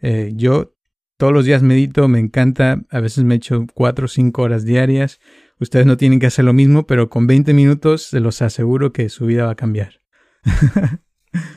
Eh, yo todos los días medito, me encanta. A veces me echo cuatro o cinco horas diarias. Ustedes no tienen que hacer lo mismo, pero con 20 minutos se los aseguro que su vida va a cambiar.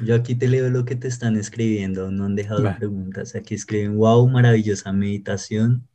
Yo aquí te leo lo que te están escribiendo, no han dejado preguntas. Aquí escriben, wow, maravillosa meditación.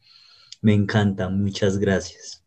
Me encanta, muchas gracias.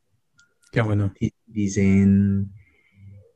Qué bueno. Dicen,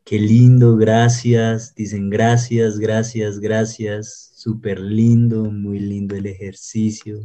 qué lindo, gracias. Dicen, gracias, gracias, gracias. Súper lindo, muy lindo el ejercicio.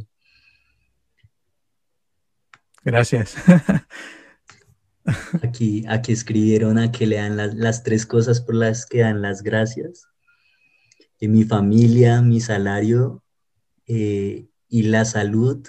Gracias. Aquí, aquí escribieron a que le dan las, tres cosas por las que dan las gracias. Mi familia, mi salario eh, y la salud,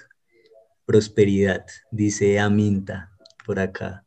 prosperidad, dice Aminta por acá.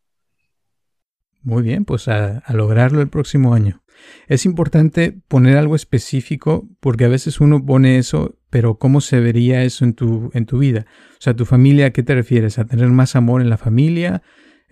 Muy bien, pues a, lograrlo el próximo año. Es importante poner algo específico porque a veces uno pone eso, pero ¿cómo se vería eso en tu, en tu vida? O sea, tu familia, ¿a qué te refieres? ¿A tener más amor en la familia?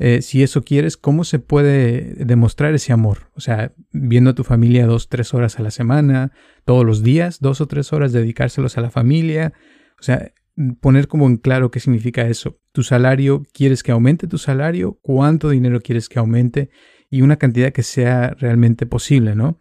Eh, si eso quieres, ¿cómo se puede demostrar ese amor? O sea, viendo a tu familia dos, tres horas a la semana, todos los días, dos o tres horas dedicárselos a la familia. O sea, poner como en claro qué significa eso. Tu salario, ¿quieres que aumente tu salario? ¿Cuánto dinero quieres que aumente? Y una cantidad que sea realmente posible, ¿no?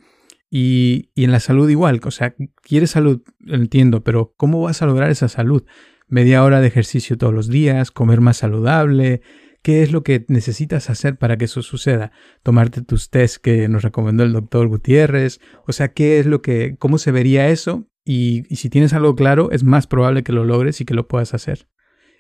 Y, y en la salud igual, o sea, quieres salud, entiendo, pero ¿cómo vas a lograr esa salud? Media hora de ejercicio todos los días, comer más saludable, ¿Qué es lo que necesitas hacer para que eso suceda? Tomarte tus test que nos recomendó el doctor Gutiérrez. O sea, ¿qué es lo que, cómo se vería eso? Y, si tienes algo claro, es más probable que lo logres y que lo puedas hacer.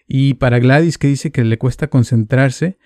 Y para Gladys, que dice que le cuesta concentrarse,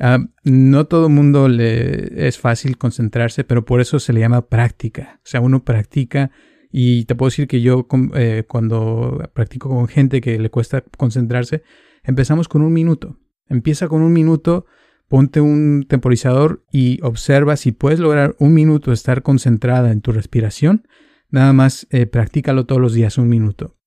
ah, no todo el mundo le es fácil concentrarse, pero por eso se le llama práctica. O sea, uno practica y te puedo decir que yo eh, cuando practico con gente que le cuesta concentrarse, empezamos con un minuto. Empieza con un minuto, ponte un temporizador y observa si puedes lograr un minuto estar concentrada en tu respiración. Nada más eh, practícalo todos los días un minuto.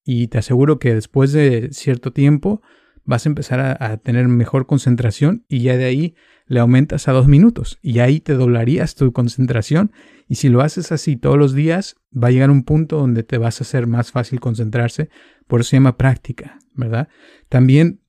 Y te aseguro que después de cierto tiempo vas a empezar a, tener mejor concentración y ya de ahí le aumentas a dos minutos y ahí te doblarías tu concentración y si lo haces así todos los días va a llegar un punto donde te vas a hacer más fácil concentrarse, por eso se llama práctica, ¿verdad? También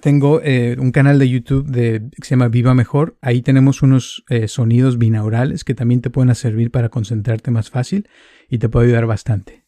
tengo eh, un canal de YouTube de, que se llama Viva Mejor. Ahí tenemos unos eh, sonidos binaurales que también te pueden servir para concentrarte más fácil y te puede ayudar bastante.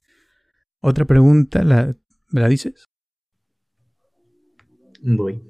Otra pregunta, ¿la, ¿me la dices? Voy.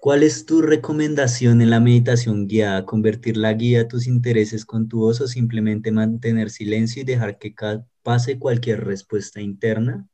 ¿Cuál es tu recomendación en la meditación guiada? ¿Convertir la guía a tus intereses con tu voz o simplemente mantener silencio y dejar que pase cualquier respuesta interna?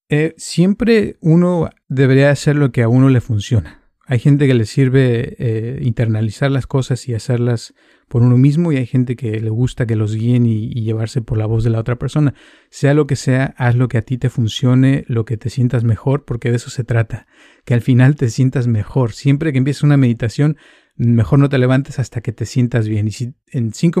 Eh, siempre uno debería hacer lo que a uno le funciona. Hay gente que le sirve eh, internalizar las cosas y hacerlas por uno mismo y hay gente que le gusta que los guíen y, llevarse por la voz de la otra persona. Sea lo que sea, haz lo que a ti te funcione, lo que te sientas mejor, porque de eso se trata. Que al final te sientas mejor. Siempre que empieces una meditación, mejor no te levantes hasta que te sientas bien. Y si en cinco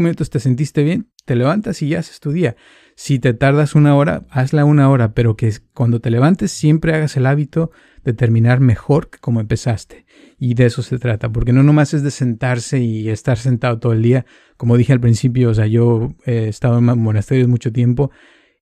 minutos te sentiste bien, te levantas y ya haces tu día. Si te tardas una hora, hazla una hora, pero que cuando te levantes siempre hagas el hábito de terminar mejor que como empezaste. Y de eso se trata, porque no nomás es de sentarse y estar sentado todo el día. Como dije al principio, o sea, yo he estado en monasterios mucho tiempo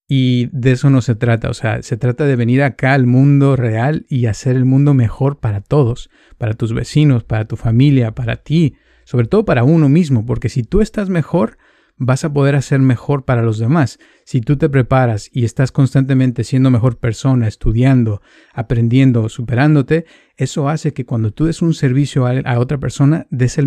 y de eso no se trata. O sea, se trata de venir acá al mundo real y hacer el mundo mejor para todos, para tus vecinos, para tu familia, para ti, sobre todo para uno mismo, porque si tú estás mejor, vas a poder hacer mejor para los demás. Si tú te preparas y estás constantemente siendo mejor persona, estudiando, aprendiendo, superándote, eso hace que cuando tú des un servicio a, otra persona, des el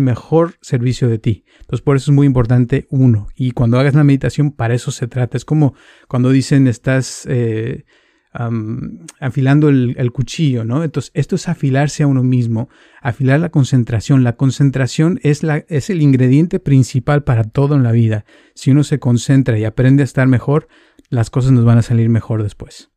mejor servicio de ti. Entonces, por eso es muy importante uno. Y cuando hagas la meditación, para eso se trata. Es como cuando dicen estás... Eh, afilando el, cuchillo, ¿no? Entonces, esto es afilarse a uno mismo, afilar la concentración. La concentración es, la, es el ingrediente principal para todo en la vida. Si uno se concentra y aprende a estar mejor, las cosas nos van a salir mejor después.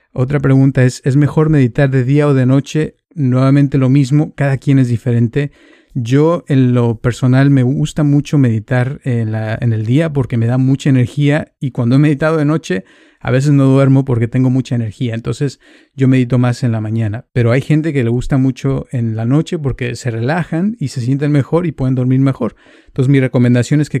Otra pregunta es, ¿es mejor meditar de día o de noche? Nuevamente lo mismo, cada quien es diferente. Yo en lo personal me gusta mucho meditar en, la, en el día porque me da mucha energía y cuando he meditado de noche a veces no duermo porque tengo mucha energía, entonces yo medito más en la mañana. Pero hay gente que le gusta mucho en la noche porque se relajan y se sienten mejor y pueden dormir mejor. Entonces mi recomendación es que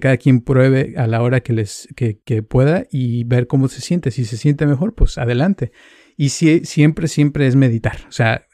cada quien pruebe a la hora que, les, que, pueda y ver cómo se siente. Si se siente mejor, pues adelante. Y si, siempre, siempre es meditar. O sea,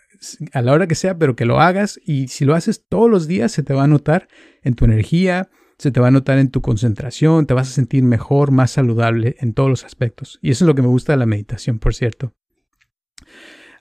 a la hora que sea, pero que lo hagas y si lo haces todos los días se te va a notar en tu energía, se te va a notar en tu concentración, te vas a sentir mejor, más saludable en todos los aspectos. Y eso es lo que me gusta de la meditación, por cierto.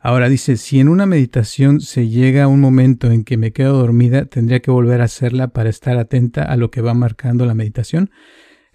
Ahora dice, si en una meditación se llega a un momento en que me quedo dormida, tendría que volver a hacerla para estar atenta a lo que va marcando la meditación.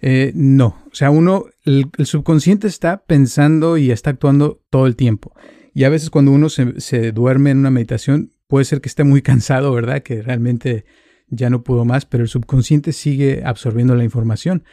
Eh, no, o sea, uno, el, subconsciente está pensando y está actuando todo el tiempo. Y a veces cuando uno se, duerme en una meditación, puede ser que esté muy cansado, ¿verdad? Que realmente ya no pudo más, pero el subconsciente sigue absorbiendo la información.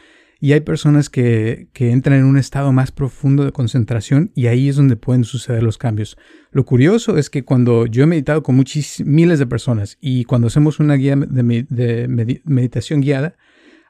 Y hay personas que, entran en un estado más profundo de concentración y ahí es donde pueden suceder los cambios. Lo curioso es que cuando yo he meditado con muchis, miles de personas y cuando hacemos una guía de meditación guiada,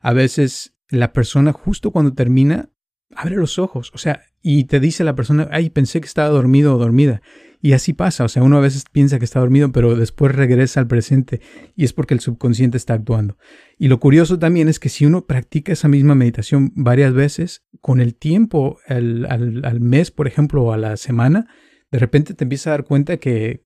a veces la persona justo cuando termina abre los ojos, o sea, y te dice la persona, ay, pensé que estaba dormido o dormida. Y así pasa, o sea, uno a veces piensa que está dormido, pero después regresa al presente y es porque el subconsciente está actuando. Y lo curioso también es que si uno practica esa misma meditación varias veces, con el tiempo, al, al mes, por ejemplo, o a la semana, de repente te empiezas a dar cuenta que,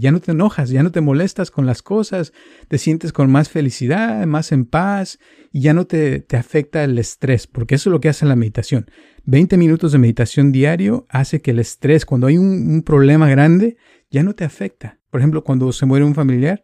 ya no te enojas, ya no te molestas con las cosas, te sientes con más felicidad, más en paz y ya no te, te afecta el estrés, porque eso es lo que hace la meditación. 20 minutos de meditación diario hace que el estrés, cuando hay un, problema grande, ya no te afecta. Por ejemplo, cuando se muere un familiar,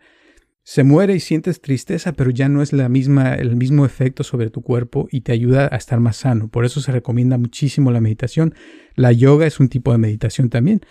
se muere y sientes tristeza, pero ya no es la misma, el mismo efecto sobre tu cuerpo y te ayuda a estar más sano. Por eso se recomienda muchísimo la meditación. La yoga es un tipo de meditación también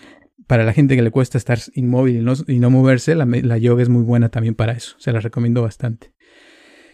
para la gente que le cuesta estar inmóvil y no, moverse, la, yoga es muy buena también para eso. Se la recomiendo bastante.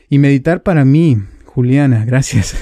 Y meditar para mí, Juliana, gracias.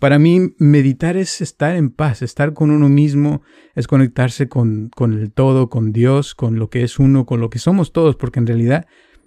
para mí, meditar es estar en paz, estar con uno mismo, es conectarse con, con el todo, con Dios, con lo que es uno, con lo que somos todos, porque en realidad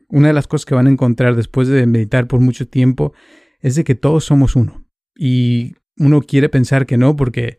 una de las cosas que van a encontrar después de meditar por mucho tiempo es de que todos somos uno. Y uno quiere pensar que no, porque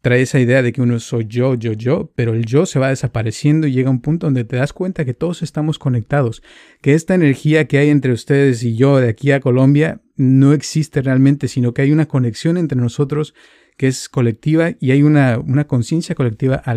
trae esa idea de que uno soy yo, yo, yo, pero el yo se va desapareciendo y llega un punto donde te das cuenta que todos estamos conectados, que esta energía que hay entre ustedes y yo de aquí a Colombia no existe realmente, sino que hay una conexión entre nosotros que es colectiva y hay una, una conciencia colectiva a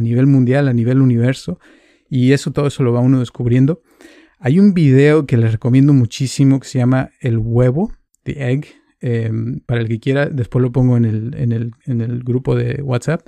nivel mundial, a nivel universo, y eso todo eso lo va uno descubriendo. Hay un video que les recomiendo muchísimo que se llama El huevo, The Egg, Em, para el que quiera, después lo pongo en el, en el, en el grupo de WhatsApp.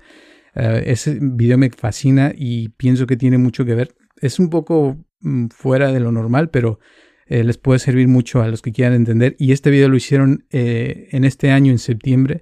Eh, ese video me fascina y pienso que tiene mucho que ver. Es un poco mm, fuera de lo normal, pero eh, les puede servir mucho a los que quieran entender. Y este video lo hicieron eh, en este año, en septiembre,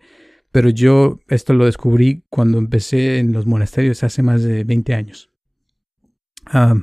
pero yo esto lo descubrí cuando empecé en los monasterios hace más de 20 años. Ah,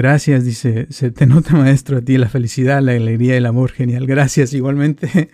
Gracias, dice, se te nota maestro a ti la felicidad, la alegría y el amor, genial. Gracias, igualmente.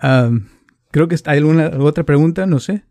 creo que hay alguna otra pregunta, no sé.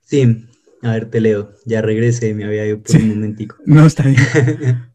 Sí, a ver, te leo. Ya regresé, me había ido por un momentico. No, está bien.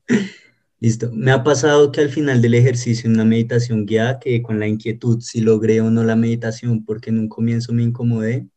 Listo. Me ha pasado que al final del ejercicio, en una meditación guiada, que con la inquietud si logré o no la meditación, porque en un comienzo me incomodé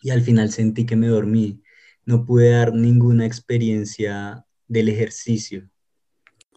y al final sentí que me dormí. No pude dar ninguna experiencia del ejercicio.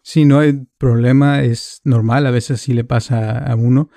Sí, no hay problema, es normal, a veces sí le pasa a uno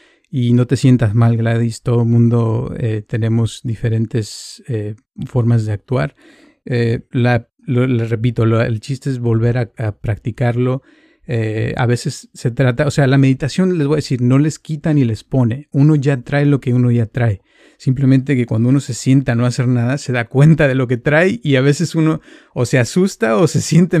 y no te sientas mal, Gladys, todo el mundo eh, tenemos diferentes eh, formas de actuar. Eh, la, le repito, el chiste es volver a, practicarlo Eh, a veces se trata, o sea, la meditación les voy a decir, no les quita ni les pone. Uno ya trae lo que uno ya trae. Simplemente que cuando uno se sienta a no hacer nada, se da cuenta de lo que trae y a veces uno o se asusta o se siente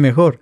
mejor.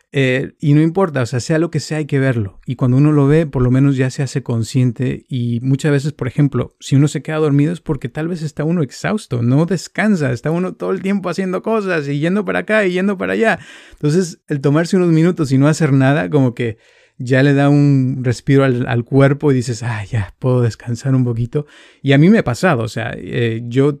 Eh, y no importa, o sea, sea lo que sea, hay que verlo. Y cuando uno lo ve, por lo menos ya se hace consciente. Y muchas veces, por ejemplo, si uno se queda dormido es porque tal vez está uno exhausto, no descansa, está uno todo el tiempo haciendo cosas y yendo para acá y yendo para allá. Entonces, el tomarse unos minutos y no hacer nada, como que ya le da un respiro al, cuerpo y dices, ah, ya puedo descansar un poquito. Y a mí me ha pasado, o sea, eh, yo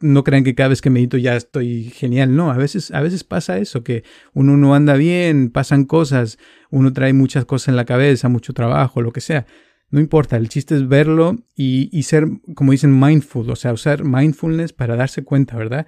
no crean que cada vez que medito ya estoy genial, no, a veces, a veces pasa eso, que uno no anda bien, pasan cosas, uno trae muchas cosas en la cabeza, mucho trabajo, lo que sea. No importa, el chiste es verlo y, y ser, como dicen, mindful, o sea, usar mindfulness para darse cuenta, ¿verdad?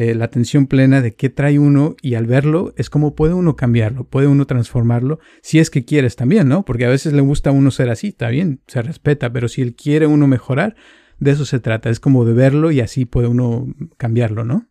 Eh, la atención plena de qué trae uno y al verlo es como puede uno cambiarlo, puede uno transformarlo, si es que quieres también, ¿no? Porque a veces le gusta a uno ser así, está bien, se respeta, pero si él quiere uno mejorar, de eso se trata, es como de verlo y así puede uno cambiarlo, ¿no?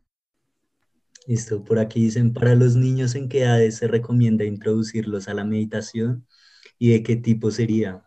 Listo, por aquí dicen, para los niños en qué edades se recomienda introducirlos a la meditación y de qué tipo sería.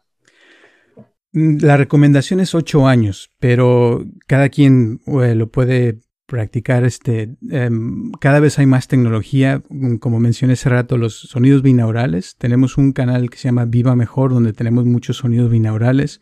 Mm, la recomendación es 8 años, pero cada quien eh, lo puede practicar este em, cada vez hay más tecnología. Mm, como mencioné hace rato los sonidos binaurales. Tenemos un canal que se llama Viva Mejor donde tenemos muchos sonidos binaurales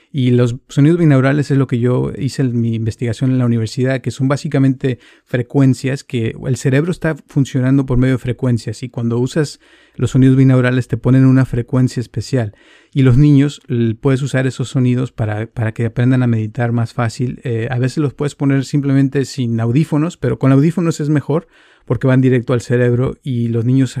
y los sonidos binaurales es lo que yo hice en mi investigación en la universidad, que son básicamente frecuencias que el cerebro está funcionando por medio de frecuencias y cuando usas los sonidos binaurales te ponen una frecuencia especial y los niños puedes usar esos sonidos para, para que aprendan a meditar más fácil. Eh, a veces los puedes poner simplemente sin audífonos, pero con audífonos es mejor porque van directo al cerebro y los niños se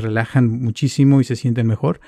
relajan muchísimo y se sienten mejor.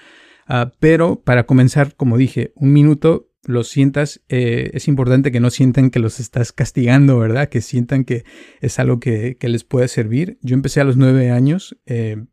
Ah, pero para comenzar, como dije, un minuto los sientas, eh, es importante que no sientan que los estás castigando, ¿verdad? Que sientan que es algo que, les puede servir. Yo empecé a los nueve años eh,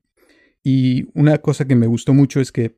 y una cosa que me gustó mucho es que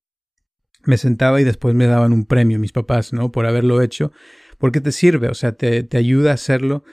me sentaba y después me daban un premio mis papás, ¿no? Por haberlo hecho, porque te sirve, o sea, te, ayuda a hacerlo.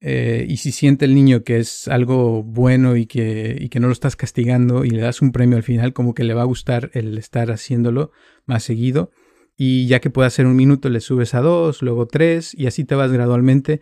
Eh, y si siente el niño que es algo bueno y que, y que no lo estás castigando y le das un premio al final, como que le va a gustar el estar haciéndolo más seguido y ya que puede hacer un minuto le subes a dos, luego tres y así te vas gradualmente.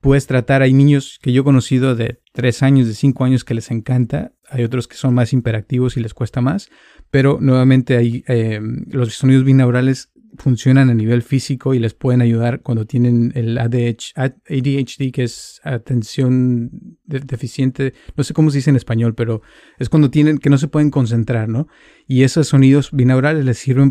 Puedes tratar, hay niños que yo he conocido de tres años, de cinco años que les encanta, hay otros que son más imperactivos y les cuesta más, pero nuevamente hay eh, los sonidos binaurales funcionan a nivel físico y les pueden ayudar cuando tienen el ADHD, que es atención deficiente, no sé cómo se dice en español, pero es cuando tienen que no se pueden concentrar, ¿no? Y esos sonidos binaurales les sirven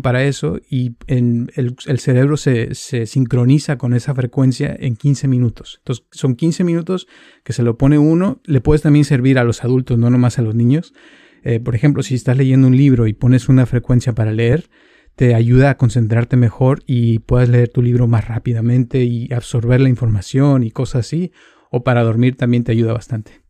para eso y en el, cerebro se, sincroniza con esa frecuencia en 15 minutos. Entonces son 15 minutos que se lo pone uno, le puedes también servir a los adultos, no nomás a los niños. Eh, por ejemplo, si estás leyendo un libro y pones una frecuencia para leer, te ayuda a concentrarte mejor y puedas leer tu libro más rápidamente y absorber la información y cosas así. O para dormir también te ayuda bastante.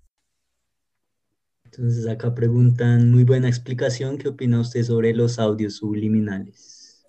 Entonces acá preguntan, muy buena explicación, ¿qué opina usted sobre los audios subliminales?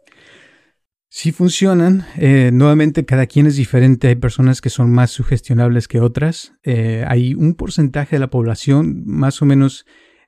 Sí funcionan. Eh, nuevamente, cada quien es diferente. Hay personas que son más sugestionables que otras. Eh, hay un porcentaje de la población, más o menos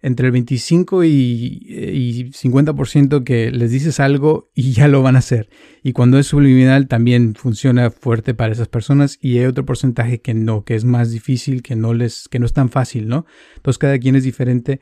entre el 25 y, 50% que les dices algo y ya lo van a hacer. Y cuando es subliminal también funciona fuerte para esas personas y hay otro porcentaje que no, que es más difícil, que no les, que no es tan fácil, ¿no? Entonces cada quien es diferente.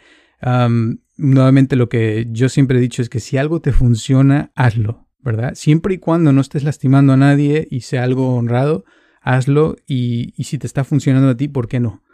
nuevamente lo que yo siempre he dicho es que si algo te funciona, hazlo, ¿verdad? Siempre y cuando no estés lastimando a nadie y sea algo honrado, hazlo y, y si te está funcionando a ti, ¿por qué no?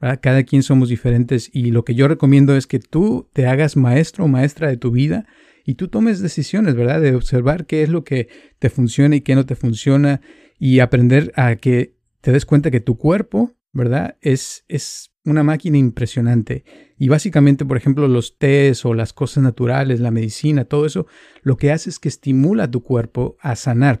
Cada quien somos diferentes y lo que yo recomiendo es que tú te hagas maestro o maestra de tu vida y tú tomes decisiones, ¿verdad? De observar qué es lo que te funciona y qué no te funciona y aprender a que te des cuenta que tu cuerpo, ¿verdad? Es, es una máquina impresionante. Y básicamente, por ejemplo, los tés o las cosas naturales, la medicina, todo eso, lo que hace es que estimula a tu cuerpo a sanar,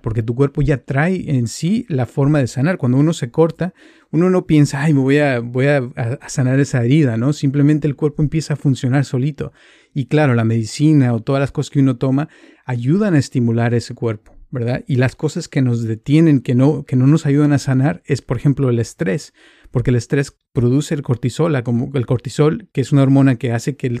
porque tu cuerpo ya trae en sí la forma de sanar. Cuando uno se corta, uno no piensa, ay, me voy a, voy a, a sanar esa herida, ¿no? Simplemente el cuerpo empieza a funcionar solito. Y claro, la medicina o todas las cosas que uno toma ayudan a estimular ese cuerpo. ¿verdad? Y las cosas que nos detienen, que no, que no nos ayudan a sanar, es por ejemplo el estrés porque el estrés produce el cortisol, como el cortisol, que es una hormona que hace que,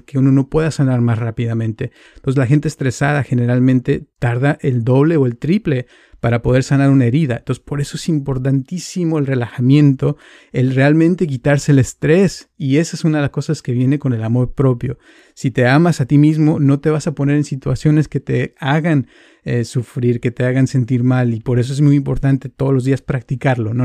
que uno no pueda sanar más rápidamente. Entonces la gente estresada generalmente tarda el doble o el triple para poder sanar una herida. Entonces, por eso es importantísimo el relajamiento, el realmente quitarse el estrés. Y esa es una de las cosas que viene con el amor propio. Si te amas a ti mismo, no te vas a poner en situaciones que te hagan eh, sufrir, que te hagan sentir mal. Y por eso es muy importante todos los días practicarlo, no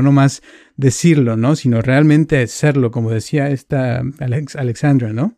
nomás decirlo, ¿no? Sino realmente serlo, como decía esta Alex Alexandra, ¿no?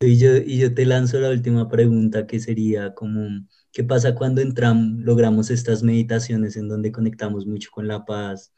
Y yo, y yo te lanzo la última pregunta que sería como ¿Qué pasa cuando entramos, logramos estas meditaciones en donde conectamos mucho con la paz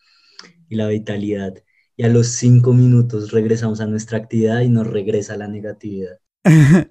y la vitalidad? Y a los cinco minutos regresamos a nuestra actividad y nos regresa la negatividad.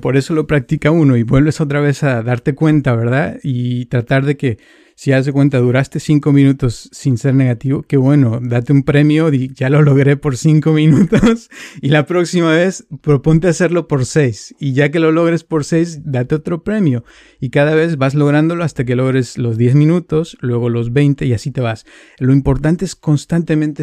Por eso lo practica uno y vuelves otra vez a darte cuenta, ¿verdad? Y tratar de que si hace cuenta, duraste cinco minutos sin ser negativo, qué bueno, date un premio, ya lo logré por cinco minutos y la próxima vez proponte hacerlo por seis y ya que lo logres por seis, date otro premio y cada vez vas lográndolo hasta que logres los diez minutos, luego los veinte y así te vas. Lo importante es constantemente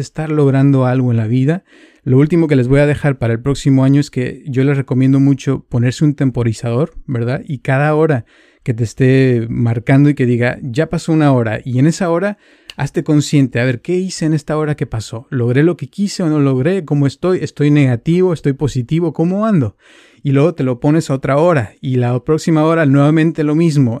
estar logrando algo en la vida. Lo último que les voy a dejar para el próximo año es que yo les recomiendo mucho ponerse un temporizador, ¿verdad? Y cada hora que te esté marcando y que diga, ya pasó una hora y en esa hora hazte consciente, a ver, ¿qué hice en esta hora que pasó? ¿Logré lo que quise o no logré? ¿Cómo estoy? ¿Estoy negativo? ¿Estoy positivo? ¿Cómo ando? Y luego te lo pones a otra hora y la próxima hora nuevamente lo mismo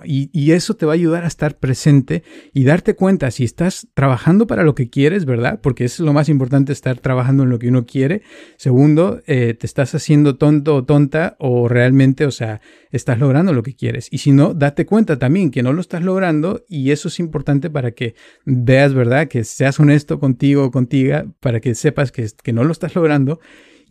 y, eso te va a ayudar a estar presente y darte cuenta si estás trabajando para lo que quieres, ¿verdad? Porque es lo más importante, estar trabajando en lo que uno quiere. Segundo, eh, te estás haciendo tonto o tonta o realmente, o sea, estás logrando lo que quieres. Y si no, date cuenta también que no lo estás logrando y eso es importante para que veas, ¿verdad? Que seas honesto contigo o contigo para que sepas que, que no lo estás logrando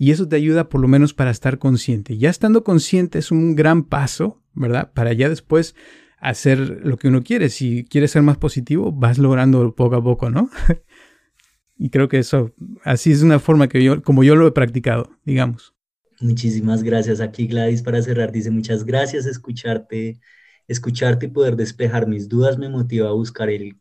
y eso te ayuda por lo menos para estar consciente. Ya estando consciente es un gran paso, ¿verdad? Para ya después hacer lo que uno quiere. Si quieres ser más positivo, vas logrando poco a poco, ¿no? y creo que eso, así es una forma que yo, como yo lo he practicado, digamos. Muchísimas gracias. Aquí Gladys para cerrar dice muchas gracias, escucharte, escucharte y poder despejar mis dudas me motiva a buscar el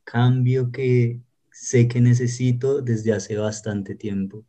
cambio que sé que necesito desde hace bastante tiempo.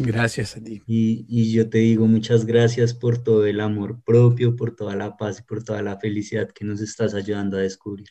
Gracias a ti. Y, yo te digo muchas gracias por todo el amor propio, por toda la paz y por toda la felicidad que nos estás ayudando a descubrir.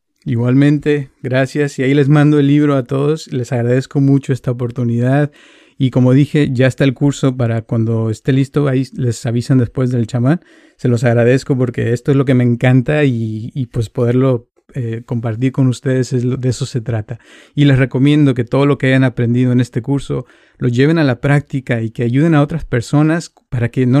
Igualmente, gracias. Y ahí les mando el libro a todos. Les agradezco mucho esta oportunidad. Y como dije, ya está el curso para cuando esté listo, ahí les avisan después del chamán. Se los agradezco porque esto es lo que me encanta y, y pues poderlo eh, compartir con ustedes, de eso se trata. Y les recomiendo que todo lo que hayan aprendido en este curso lo lleven a la práctica y que ayuden a otras personas para que no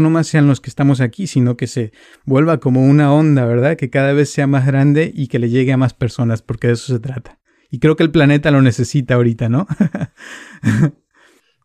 nomás sean los que estamos aquí, sino que se vuelva como una onda, ¿verdad? Que cada vez sea más grande y que le llegue a más personas, porque de eso se trata. Y creo que el planeta lo necesita ahorita, ¿no?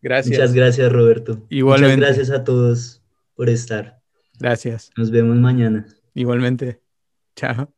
gracias. Muchas gracias, Roberto. Igualmente. Muchas gracias a todos por estar. Gracias. Nos vemos mañana. Igualmente. Chao.